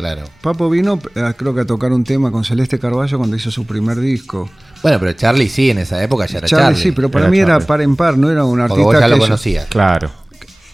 Claro. Papo vino, eh, creo que a tocar un tema con Celeste Carballo cuando hizo su primer disco. Bueno, pero Charlie sí, en esa época ya era Charlie, Charlie. sí, pero para Era mí era par en par, no era un Porque artista vos ya que lo yo- conocías. Claro.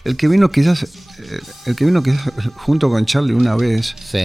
El que vino quizás, eh, el que vino quizás junto con Charlie una vez, Sí,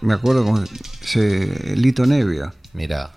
me acuerdo como se, Lito Nevia. mira.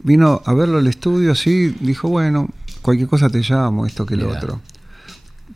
Vino a verlo al estudio, sí, dijo, bueno, cualquier cosa te llamo, esto que lo otro.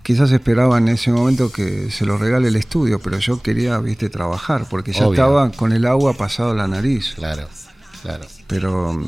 Quizás esperaba en ese momento que se lo regale el estudio, pero yo quería, viste, trabajar, porque ya Obvio. estaba con el agua pasado a la nariz. Claro, claro. Pero mm,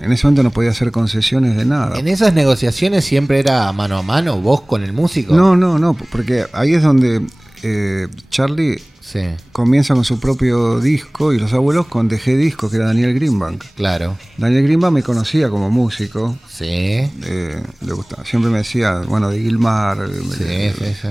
en ese momento no podía hacer concesiones de nada. En esas negociaciones siempre era mano a mano, vos con el músico. No, no, no, porque ahí es donde eh, Charlie Sí, comienza con su propio disco y los abuelos con DG Disco, que era Daniel Greenbank. claro. Daniel Greenbank me conocía como músico, Sí, eh, le gustaba, siempre me decía, bueno, de Gilmar. sí, sí, sí.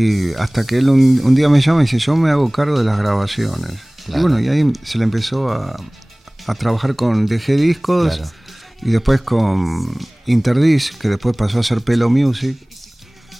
Y hasta que él un, un día me llama y dice, yo me hago cargo de las grabaciones. Claro. Y bueno, y ahí se le empezó a, a trabajar con DG Discos Claro. y después con Interdisc, que después pasó a ser Pelo Music.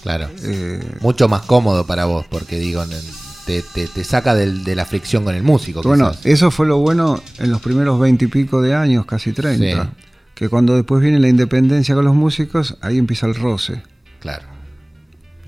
Claro. Eh, Mucho más cómodo para vos, porque digo, en el- te, te- te saca del- de la fricción con el músico. bueno, quizás. eso fue lo bueno en los primeros veintipico de años, casi 30. Sí. Que cuando después viene la independencia con los músicos, ahí empieza el roce. Claro.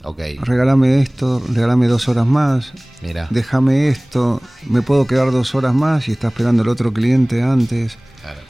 Ok, Regálame esto, regálame dos horas más, mira. déjame esto, me puedo quedar dos horas más y está esperando el otro cliente antes. Claro,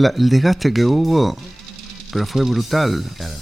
La el desgaste que hubo, pero fue brutal. claro.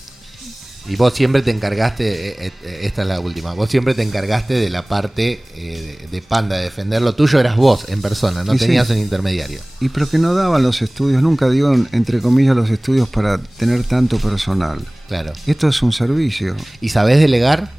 Y vos siempre te encargaste, eh, eh, esta es la última, vos siempre te encargaste de la parte eh, de, de Panda, de defender lo tuyo, eras vos en persona, no Y sí. tenías un intermediario. Y pero que no daban los estudios, nunca dieron, entre comillas, los estudios para tener tanto personal. Claro. Esto es un servicio. ¿Y sabés delegar?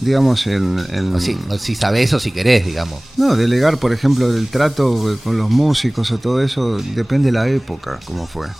digamos, en... en- O si, o si sabés o si querés, digamos. No, delegar, por ejemplo, el trato con los músicos o todo eso, depende de la época, como fue. Eh,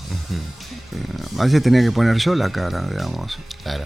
a veces tenía que poner yo la cara, digamos. Claro.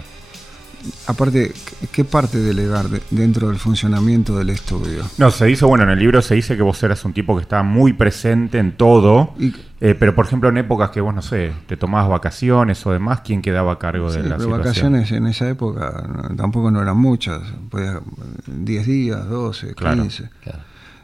Aparte, ¿qué- ¿qué parte delegar de- dentro del funcionamiento del estudio? No, se dice, bueno, en el libro se dice que vos eras un tipo que estaba muy presente en todo, Y- eh, pero por ejemplo en épocas que vos, no sé, te tomabas vacaciones o demás, ¿quién quedaba a cargo de la pero situación? vacaciones en esa época no- tampoco no eran muchas, podía- 10 días, 12, Claro. 15. Claro.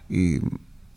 Y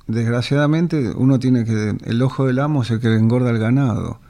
desgraciadamente uno tiene que, el ojo del amo es el que le engorda el ganado.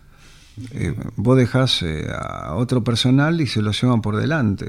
Eh, vos dejás eh, a otro personal y se lo llevan por delante.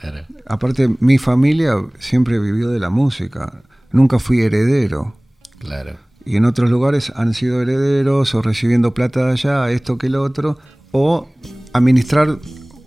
Claro. Aparte, mi familia siempre vivió de la música, nunca fui heredero. Claro. Y en otros lugares han sido herederos o recibiendo plata de allá, esto que lo otro, o administrar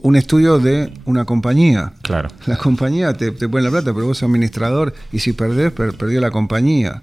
un estudio de una compañía. Claro. La compañía te, te pone la plata, pero vos sos administrador y si perdés, per- perdió la compañía.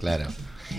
Claro.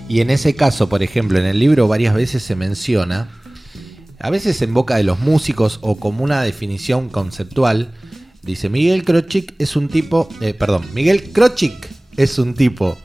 Y en ese caso, por ejemplo, en el libro varias veces se menciona, a veces en boca de los músicos o como una definición conceptual, dice Miguel Krochik es un tipo, eh, perdón, Miguel Krochik es un tipo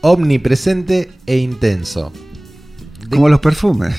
omnipresente e intenso. Como los perfumes.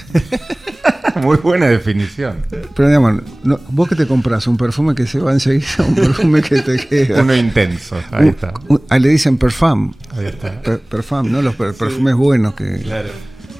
Muy buena definición. Pero digamos, no- vos que te compras un perfume que se va enseguida, un perfume que te queda. Uno intenso. Ahí está. Un- ahí le dicen perfum. Ahí está. Per- perfum, ¿no? Los per- perfumes buenos que. Claro.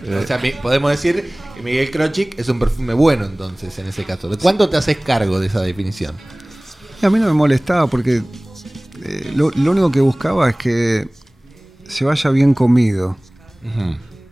O sea, podemos decir que Miguel Krochik es un perfume bueno entonces, en ese caso. ¿De cuánto te haces cargo de esa definición? A mí no me molestaba porque eh, lo, lo único que buscaba es que se vaya bien comido.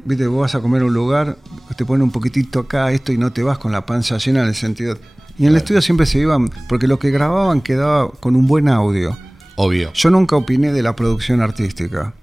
Viste, vos vas a comer a un lugar, te ponen un poquitito acá, esto, y no te vas con la panza llena en el sentido. Y en el estudio siempre se iban, porque lo que grababan quedaba con un buen audio. Obvio. Yo nunca opiné de la producción artística.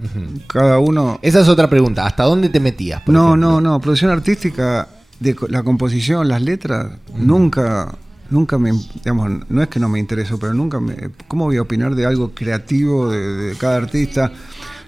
Cada uno. Esa es otra pregunta. ¿Hasta dónde te metías? por No, ejemplo? no, no. Producción artística, de la composición, las letras, nunca, nunca me, digamos, no es que no me interesó, pero nunca me, ¿cómo voy a opinar de algo creativo de, de cada artista?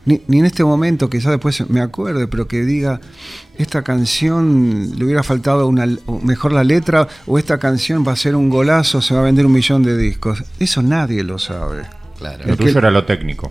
Ni, ni en este momento, quizás después me acuerde, pero que diga, esta canción le hubiera faltado una, mejor la letra, o esta canción va a ser un golazo, se va a vender un millón de discos. Eso nadie lo sabe. Claro. Lo El tuyo que- era lo técnico.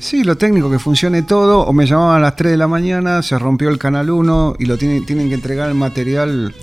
Sí, lo técnico, que funcione todo, o me llamaban a las 3 de la mañana, se rompió el canal 1 y lo tienen, tienen que entregar el material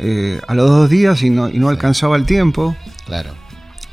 eh, a los dos días y no, y no alcanzaba el tiempo. Claro.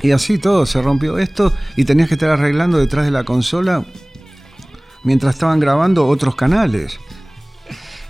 Y así todo, se rompió esto y tenías que estar arreglando detrás de la consola mientras estaban grabando otros canales.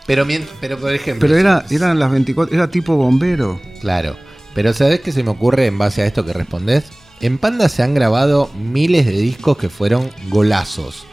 Pero, pero por ejemplo. Pero si- era, eran las 24, era tipo bombero. Claro. Pero ¿sabés qué se me ocurre en base a esto que respondés? En Panda se han grabado miles de discos que fueron golazos.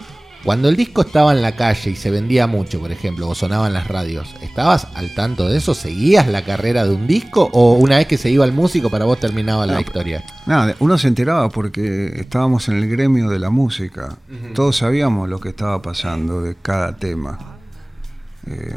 Cuando el disco estaba en la calle y se vendía mucho, por ejemplo, o sonaba en las radios, ¿estabas al tanto de eso? ¿Seguías la carrera de un disco? ¿O una vez que se iba el músico para vos terminaba la No, historia? Nada, uno se enteraba porque estábamos en el gremio de la música. Todos sabíamos lo que estaba pasando de cada tema. Eh,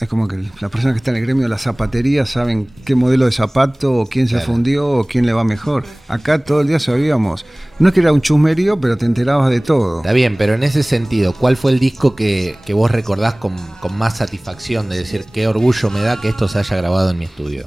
es como que las personas que están en el gremio de la zapatería saben qué modelo de zapato, o quién se Claro. fundió, o quién le va mejor. Acá todo el día sabíamos. No es que era un chusmerío, pero te enterabas de todo. Está bien, pero en ese sentido, ¿cuál fue el disco que, que vos recordás con, con más satisfacción de decir qué orgullo me da que esto se haya grabado en mi estudio?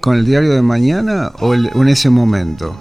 ¿Con el diario de mañana o, el- en ese momento?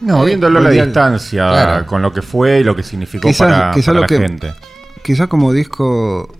No, viéndolo a la distancia, Claro. con lo que fue y lo que significó Quizás- para, quizás para lo la que- gente. Quizás como disco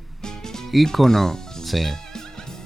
ícono Sí.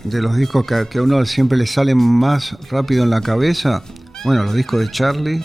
de los discos que, a- que a uno siempre le salen más rápido en la cabeza, bueno, los discos de Charlie,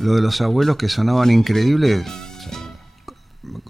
lo de los abuelos que sonaban increíbles,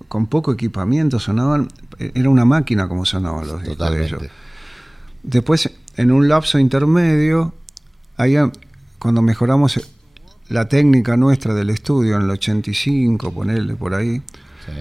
con poco equipamiento, sonaban, era una máquina como sonaban los discos de ellos. Totalmente. Después, en un lapso intermedio, ahí, eh, cuando mejoramos la técnica nuestra del estudio en el 85, ponerle por ahí, Sí.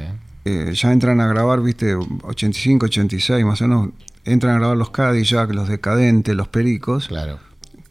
Eh, ya entran a grabar, viste, 85, 86, más o menos, entran a grabar los Cadillac, los Decadentes, los Pericos, Claro.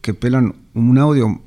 que pelan un audio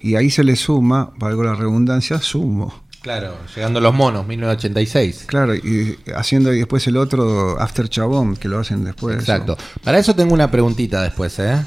y ahí se le suma, valgo la redundancia, sumo. Claro, llegando los monos, 1986. Claro, y haciendo y después el otro After Chabón, que lo hacen después. Exacto. Para eso tengo una preguntita después, ¿eh?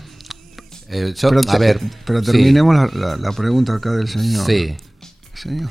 Eh, yo- Pero, a ver. pero sí, terminemos la, la- la pregunta acá del señor. Sí. Señor.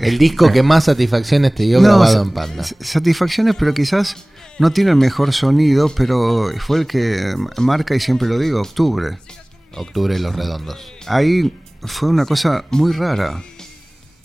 El disco que más satisfacciones te dio No, grabado en Panda. Satisfacciones, pero quizás no tiene el mejor sonido, pero fue el que marca, y siempre lo digo, octubre. Octubre de los Redondos. Ahí fue una cosa muy rara.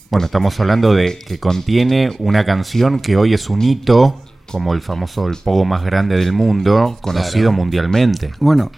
Bueno, estamos hablando de que contiene una canción que hoy es un hito, como el famoso el pogo más grande del mundo, conocido Claro. mundialmente. Bueno,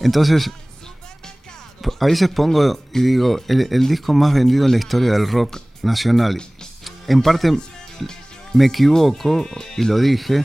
entonces, a veces pongo y digo, el, el disco más vendido en la historia del rock nacional. En parte me equivoco y lo dije,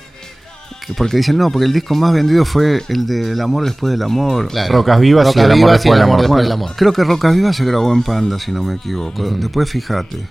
que- porque dicen, no, porque el disco más vendido fue el de El amor después del amor. Claro. Rocas Vivas y El amor Vivas y después del amor. después Bueno, del amor. Creo que Rocas Vivas se grabó en Panda, si no me equivoco. Después fíjate,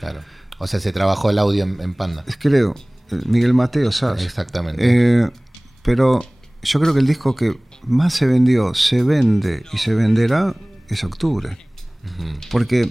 Claro. O sea, se trabajó el audio en, en Panda. es creo, eh, Miguel Mateo, ¿sabes? Exactamente. Eh, pero yo creo que el disco que más se vendió, se vende y se venderá es Octubre. Porque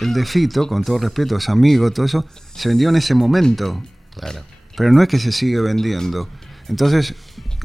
el de Fito, con todo respeto, es amigo, todo eso, se vendió en ese momento. Claro. Pero no es que se sigue vendiendo. Entonces,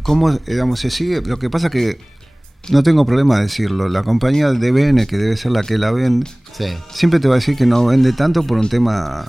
¿cómo, digamos, se sigue? Lo que pasa que no tengo problema de decirlo. La compañía de BN, que debe ser la que la vende, Sí, siempre te va a decir que no vende tanto por un tema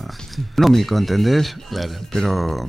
económico, ¿entendés? claro. Pero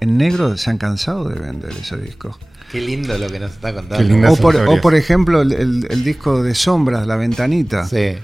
en negro se han cansado de vender ese disco. Qué lindo lo que nos está contando. O por, historia. o por ejemplo, el, el- el disco de Sombras, La Ventanita, Sí,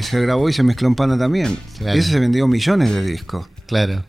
se grabó y se mezcló en Panda también. Claro. Y ese se vendió millones de discos. claro.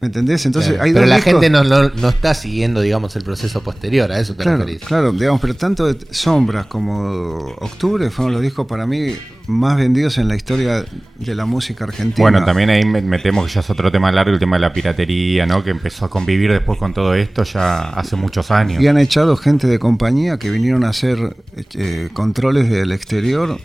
¿Me entendés? Entonces Claro. hay Pero dos la discos- gente no, no, no está siguiendo, digamos, el proceso posterior, a eso te Claro, referís. claro, digamos, pero tanto Sombras como Octubre fueron los discos para mí más vendidos en la historia de la música argentina. Bueno, también ahí me- metemos que ya es otro tema largo, el tema de la piratería, ¿no? Que empezó a convivir después con todo esto ya hace muchos años. Y han echado gente de compañía que vinieron a hacer eh, controles del exterior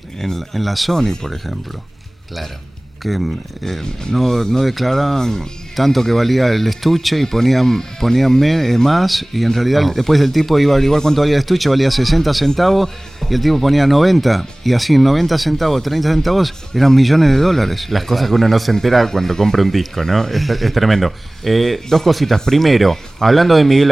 en, la- en la Sony, por ejemplo. Claro. Que eh, no, no declaraban tanto que valía el estuche y ponían ponían me- eh, más y en realidad después el tipo iba a averiguar cuánto valía el estuche, valía 60 centavos y el tipo ponía 90 y así 90 centavos, 30 centavos eran millones de dólares. Las cosas que uno no se entera cuando compra un disco, ¿no? Es, es tremendo. Eh, dos cositas. Primero, hablando de Miguel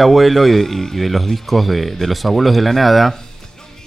Abuelo y de, y- y de los discos de, de los abuelos de la nada,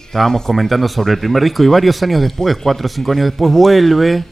estábamos comentando sobre el primer disco y varios años después, cuatro o cinco años después, vuelve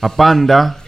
a Panda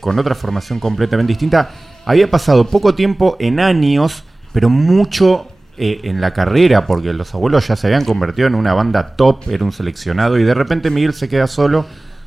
con otra formación completamente distinta. Había pasado poco tiempo en años, pero mucho eh, en la carrera, porque los abuelos ya se habían convertido en una banda top, era un seleccionado, y de repente Miguel se queda solo,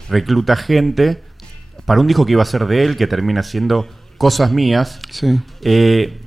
recluta gente para un disco que iba a ser de él, que termina siendo Cosas Mías. Sí. Eh,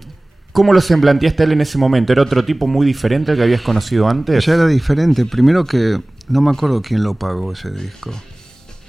¿Cómo lo semblanteaste él en ese momento? ¿Era otro tipo muy diferente al que habías conocido antes? Ya era diferente. Primero que no me acuerdo quién lo pagó ese disco,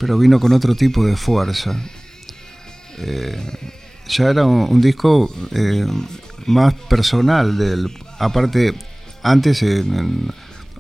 pero vino con otro tipo de fuerza. Eh, ya era un, un disco eh, más personal del. Aparte, antes, en- en-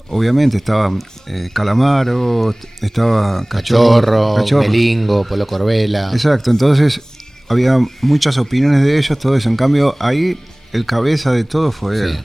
obviamente, estaba eh, Calamaro, estaba Cachorro, Cachorro. Melingo, Polo Corbela. Exacto, entonces había muchas opiniones de ellos, todo eso. En cambio, ahí el cabeza de todo fue Sí. él.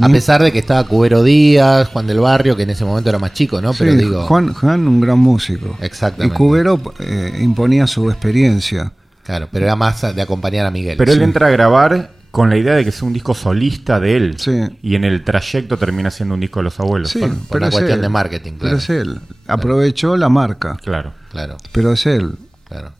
A pesar de que estaba Cubero Díaz, Juan del Barrio, que en ese momento era más chico, ¿no? Pero Sí, digo. Juan, Juan, un gran músico. Exactamente. Y Cubero eh, imponía su experiencia. Claro, pero era más de acompañar a Miguel. Pero él Sí. entra a grabar con la idea de que sea un disco solista de él. Sí. Y en el trayecto termina siendo un disco de los abuelos. Sí, por- por pero una es cuestión él. de marketing, Pero claro. es él. Aprovechó la marca, Claro. Claro, pero es él. claro.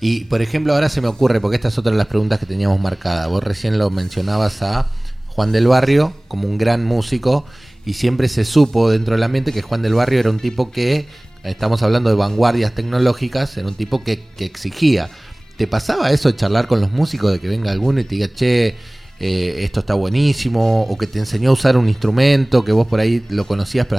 Y por ejemplo, ahora se me ocurre, porque esta es otra de las preguntas que teníamos marcada. Vos recién lo mencionabas a Juan del Barrio como un gran músico y siempre se supo dentro del ambiente que Juan del Barrio era un tipo que, estamos hablando de vanguardias tecnológicas, era un tipo que, exigía. ¿Te pasaba eso de charlar con los músicos, de que venga alguno y te diga, che, eh, esto está buenísimo, o que te enseñó a usar un instrumento que vos por ahí lo conocías pero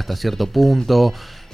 hasta cierto punto,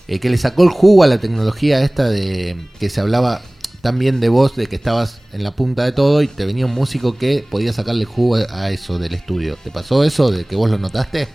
eh, que le sacó el jugo a la tecnología esta de que se hablaba tan bien de vos, de que estabas en la punta de todo y te venía un músico que podía sacarle jugo a eso del estudio. ¿Te pasó eso, de que vos lo notaste?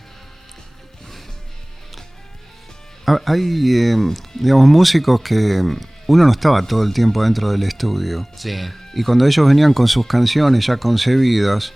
Ha- Hay, eh, digamos, músicos que uno no estaba todo el tiempo dentro del estudio. Sí. Y cuando ellos venían con sus canciones ya concebidas,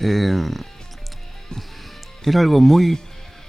eh, era algo muy,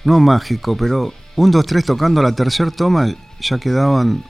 no mágico, pero un, dos, tres tocando la tercera toma ya quedaban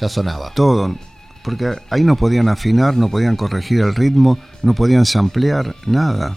Ya sonaba. todo. Porque ahí no podían afinar, no podían corregir el ritmo, no podían samplear, nada.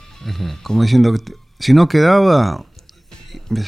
Como diciendo que si no quedaba,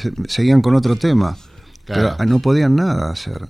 se- seguían con otro tema. Claro. Pero no podían nada hacer.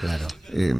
Claro. Eh,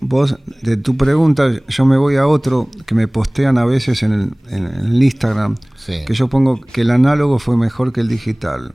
vos, de tu pregunta, yo me voy a otro que me postean a veces en el, en el Instagram, Sí. que yo pongo que el análogo fue mejor que el digital.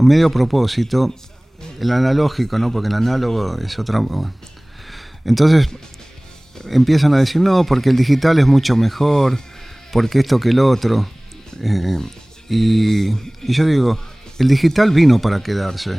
Medio propósito, el analógico, ¿no? Porque el análogo es otra. Entonces empiezan a decir, no, porque el digital es mucho mejor, porque esto que el otro. Eh, y, y yo digo, el digital vino para quedarse.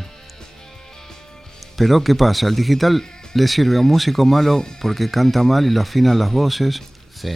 Pero ¿qué pasa? El digital le sirve a un músico malo porque canta mal y lo afinan las voces, Sí.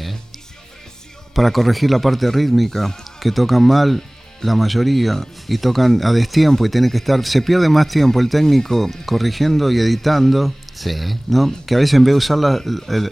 para corregir la parte rítmica, que tocan mal la mayoría y tocan a destiempo y tiene que estar, se pierde más tiempo el técnico corrigiendo y editando, Sí. ¿no? Que a veces en vez de usar la-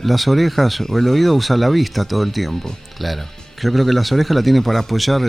las orejas o el oído usa la vista todo el tiempo. Claro. Yo creo que las orejas la tiene para apoyar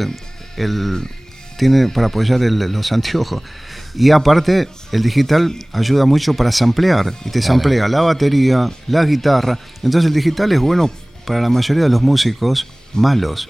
el tiene para apoyar el- los anteojos. Y aparte, el digital ayuda mucho para samplear. Y te Claro. samplea la batería, la guitarra. Entonces el digital es bueno para la mayoría de los músicos malos.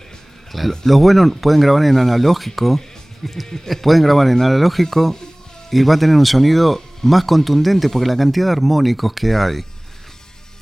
Claro. Los buenos pueden grabar en analógico, pueden grabar en analógico y va a tener un sonido más contundente porque la cantidad de armónicos que hay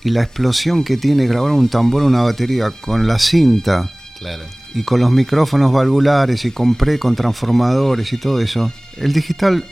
y la explosión que tiene grabar un tambor o una batería con la cinta Claro. y con los micrófonos valvulares y con pre con transformadores y todo eso, el digital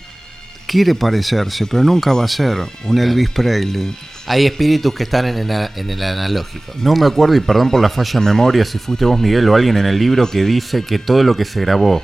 quiere parecerse, pero nunca va a ser un Elvis Presley. Hay espíritus que están en el, en el analógico. No me acuerdo, y perdón por la falla de memoria, si fuiste vos, Miguel, o alguien en el libro que dice que todo lo que se grabó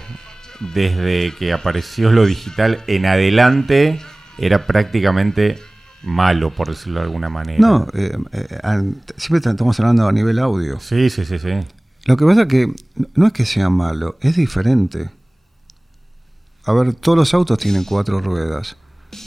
desde que apareció lo digital en adelante era prácticamente malo, por decirlo de alguna manera. No, eh, eh, siempre estamos hablando a nivel audio. Sí, sí, sí, sí. Lo que pasa es que no es que sea malo, es diferente. A ver, todos los autos tienen cuatro ruedas.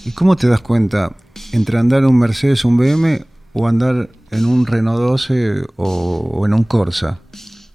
¿Y cómo te das cuenta entre andar en un Mercedes, un BM o andar en un Renault 12 o, o en un Corsa?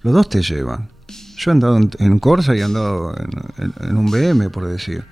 Los dos te llevan. Yo he andado en, en Corsa y he andado en, en- en un BM, por decir.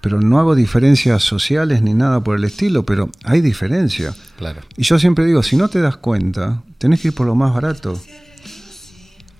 Pero no hago diferencias sociales ni nada por el estilo, pero hay diferencia. Claro. Y yo siempre digo, si no te das cuenta, tenés que ir por lo más barato.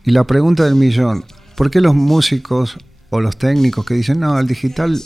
Y la pregunta del millón, ¿por qué los músicos o los técnicos que dicen, no, el digital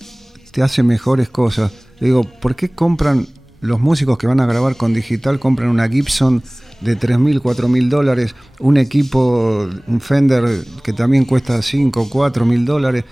te hace mejores cosas? Le digo, ¿por qué compran los músicos que van a grabar con digital, compran una Gibson de 3.000, 4.000 dólares, un equipo, un Fender que también cuesta 5, 4.000 dólares,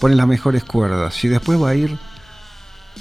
ponen las mejores cuerdas y después va a ir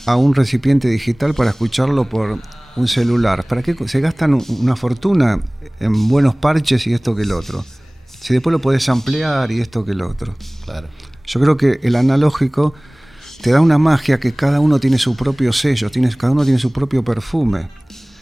a un recipiente digital para escucharlo por un celular. ¿Para qué se gastan un- una fortuna en buenos parches y esto que el otro? Si después lo podés ampliar y esto que el otro. Claro. Yo creo que el analógico te da una magia que cada uno tiene su propio sello, tiene, cada uno tiene su propio perfume.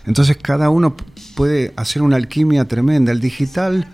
Entonces cada uno puede hacer una alquimia tremenda. El digital,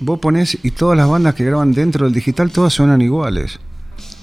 vos ponés y todas las bandas que graban dentro del digital todas suenan iguales,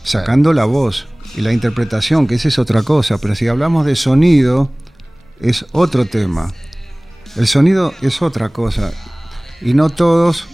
sacando la voz y la interpretación, que esa es otra cosa. Pero si hablamos de sonido, es otro tema. El sonido es otra cosa. Y no todos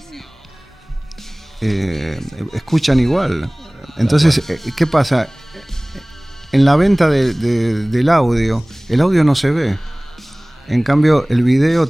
eh, escuchan igual. Entonces, eh, ¿qué pasa? En la venta de- de- del audio, el audio no se ve. En cambio, el video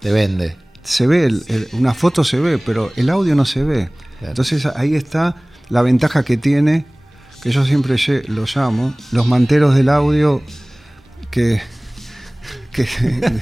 Te vende. se ve, el- el- una foto se ve, pero el audio no se ve. Claro. Entonces ahí está la ventaja que tiene, que yo siempre lo llamo, los manteros del audio, que, que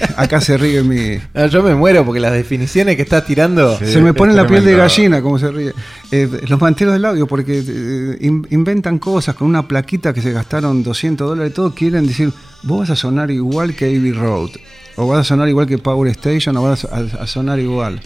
acá se ríe mi... No, yo me muero porque las definiciones que estás tirando. Sí. se me pone la piel de gallina, como se ríe. Eh, los manteros del audio, porque eh, in- inventan cosas con una plaquita que se gastaron 200 dólares, todos quieren decir, vos vas a sonar igual que Abbey Road, o vas a sonar igual que Power Station, o vas a, a sonar igual.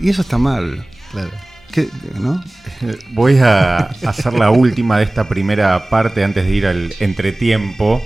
Y eso está mal. Claro. ¿Qué, ¿no? Voy a hacer la última de esta primera parte antes de ir al entretiempo,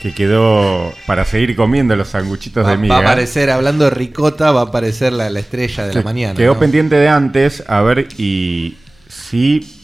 que quedó para seguir comiendo los sanguchitos Va, de va miga. a aparecer, hablando de ricota, va a aparecer la, la estrella de la mañana. Quedó ¿no? pendiente de antes, a ver, y sí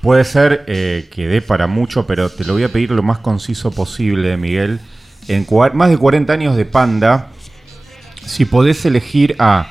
puede ser eh, que dé para mucho, pero te lo voy a pedir lo más conciso posible, Miguel. En más de 40 años de Panda, si podés elegir a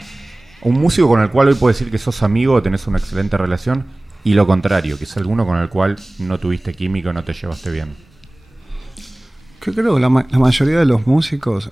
un músico con el cual hoy puedes decir que sos amigo o tenés una excelente relación, y lo contrario, que es alguno con el cual no tuviste química o no te llevaste bien. Yo creo que la, ma- la mayoría de los músicos,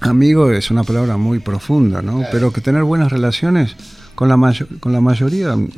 amigo es una palabra muy profunda, ¿no? Pero que tener buenas relaciones con la, mayo- con la mayoría eh,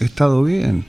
he estado bien.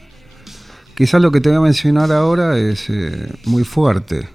Quizás lo que te voy a mencionar ahora es eh, muy fuerte.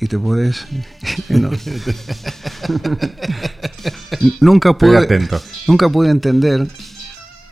Y te puedes... no. nunca, pude, atento. nunca pude entender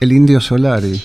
el indio Solari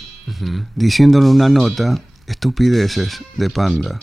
diciéndole una nota, estupideces de Panda.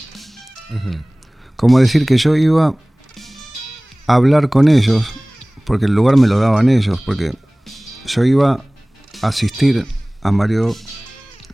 Como decir que yo iba a hablar con ellos, porque el lugar me lo daban ellos, porque yo iba a asistir a Mario,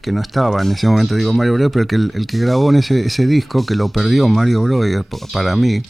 que no estaba en ese momento, digo Mario Breuer, pero el que, el que grabó en ese, ese disco, que lo perdió Mario Breuer para mí,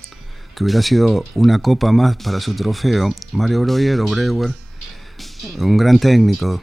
que hubiera sido una copa más para su trofeo, Mario Breuer o Breuer, un gran técnico.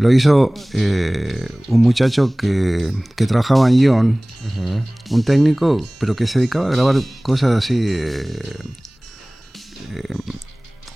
Lo hizo eh, un muchacho que, que trabajaba en Ion, un técnico, pero que se dedicaba a grabar cosas así, eh, eh,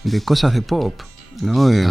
de cosas de pop, ¿no? Eh,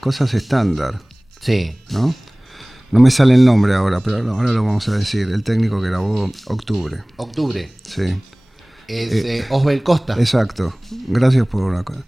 cosas estándar, Sí. ¿no? No me sale el nombre ahora, pero ahora lo vamos a decir. El técnico que grabó Octubre, Octubre. sí. Es eh, Osbel Costa. Exacto. Gracias por una cosa.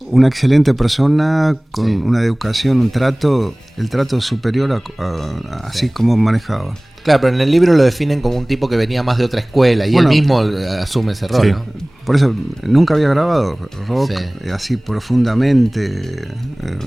Una excelente persona con Sí. una educación, un trato, el trato superior a, a- a- así Sí. como manejaba. Claro, pero en el libro lo definen como un tipo que venía más de otra escuela y Bueno. él mismo eh, asume ese rol. ¿no? Por eso nunca había grabado rock eh, así profundamente, eh,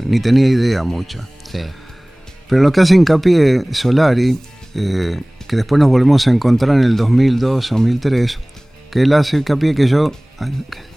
ni tenía idea mucha. Sí. Pero lo que hace hincapié Solari, eh, que después nos volvemos a encontrar en el 2002-2003, que él hace hincapié que yo,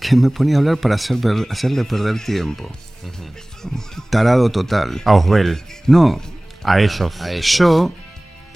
que me ponía a hablar para hacer hacerle perder tiempo. Tarado total. A Osbel, No, a ellos. A ellos. yo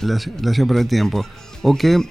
le hacía le hacía perder tiempo. O que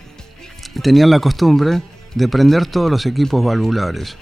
tenían la costumbre de prender todos los equipos valvulares.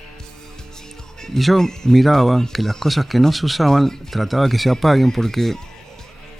Y yo miraba que las cosas que no se usaban trataba que se apaguen porque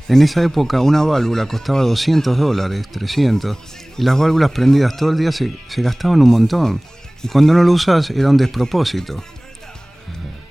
en esa época una válvula costaba 200 dólares, 300, y las válvulas prendidas todo el día se, se gastaban un montón. Y cuando no lo usas era un despropósito.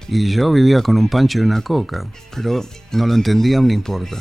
Y yo vivía con un pancho y una coca, pero no lo entendía, no importa.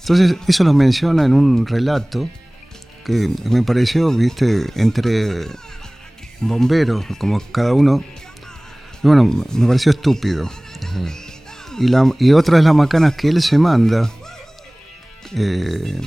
Entonces, eso lo menciona en un relato que me pareció, viste, entre bomberos, como cada uno. Y bueno, me pareció estúpido. y, la, y otra es la macana que él se manda eh,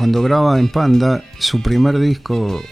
cuando graba en Panda su primer disco,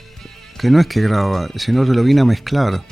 que no es que graba, sino que lo viene a mezclar.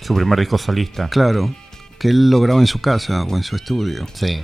Su primer disco solista. Claro, que él lo graba en su casa o en su estudio. Sí.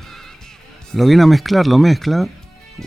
Lo viene a mezclar, lo mezcla,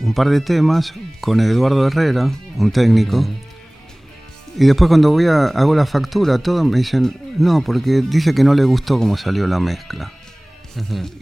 un par de temas con Eduardo Herrera, un técnico. Y después cuando voy a hago la factura, todo me dicen, no, porque dice que no le gustó cómo salió la mezcla.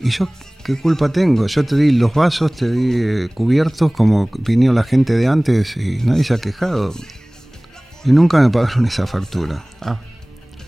Y yo, ¿qué culpa tengo? Yo te di los vasos, te di eh, cubiertos como vinieron la gente de antes y nadie se ha quejado. Y nunca me pagaron esa factura. Ah,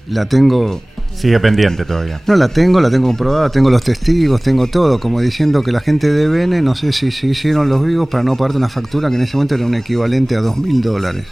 La tengo sigue pendiente todavía. No la tengo, la tengo comprobada, tengo los testigos, tengo todo, como diciendo que la gente de Bene, no sé si se hicieron los vivos para no pagarte una factura que en ese momento era un equivalente a dos mil dólares.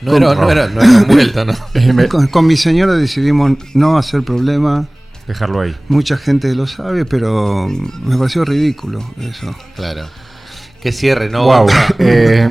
No, era, no, era, no era un vuelto, ¿no? Eh, Con, con mi señora decidimos no hacer problema, Dejarlo ahí. mucha gente lo sabe, pero me pareció ridículo eso. Claro. Qué cierre, ¿no? wow. Eh,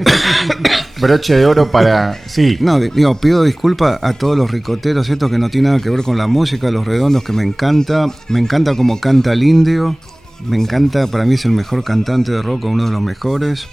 broche de oro para. Sí. No, di- digo, pido disculpas a todos los ricoteros, esto que no tiene nada que ver con la música, los redondos que me encanta, me encanta como canta el indio, me encanta, para mí es el mejor cantante de rock, uno de los mejores,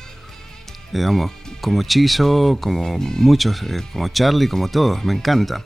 digamos, como Chizo, como muchos, eh, como Charlie, como todos, me encanta.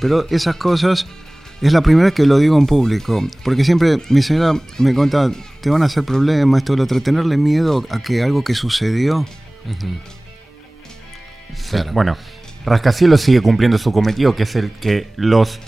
Pero esas cosas es la primera vez que lo digo en público, porque siempre mi señora me cuenta, te van a hacer problemas, esto, lo otro, tenerle miedo a que algo que sucedió. Claro. Bueno, Rascacielos sigue cumpliendo su cometido, que es el que los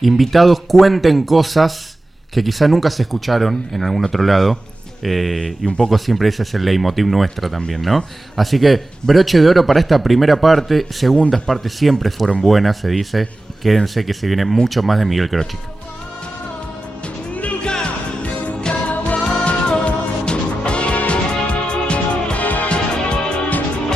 invitados cuenten cosas que quizá nunca se escucharon en algún otro lado. eh, y un poco siempre ese es el leitmotiv nuestro también, ¿no? Así que broche de oro para esta primera parte. Segundas partes siempre fueron buenas, se dice. Quédense que se viene mucho más de Miguel Crochic.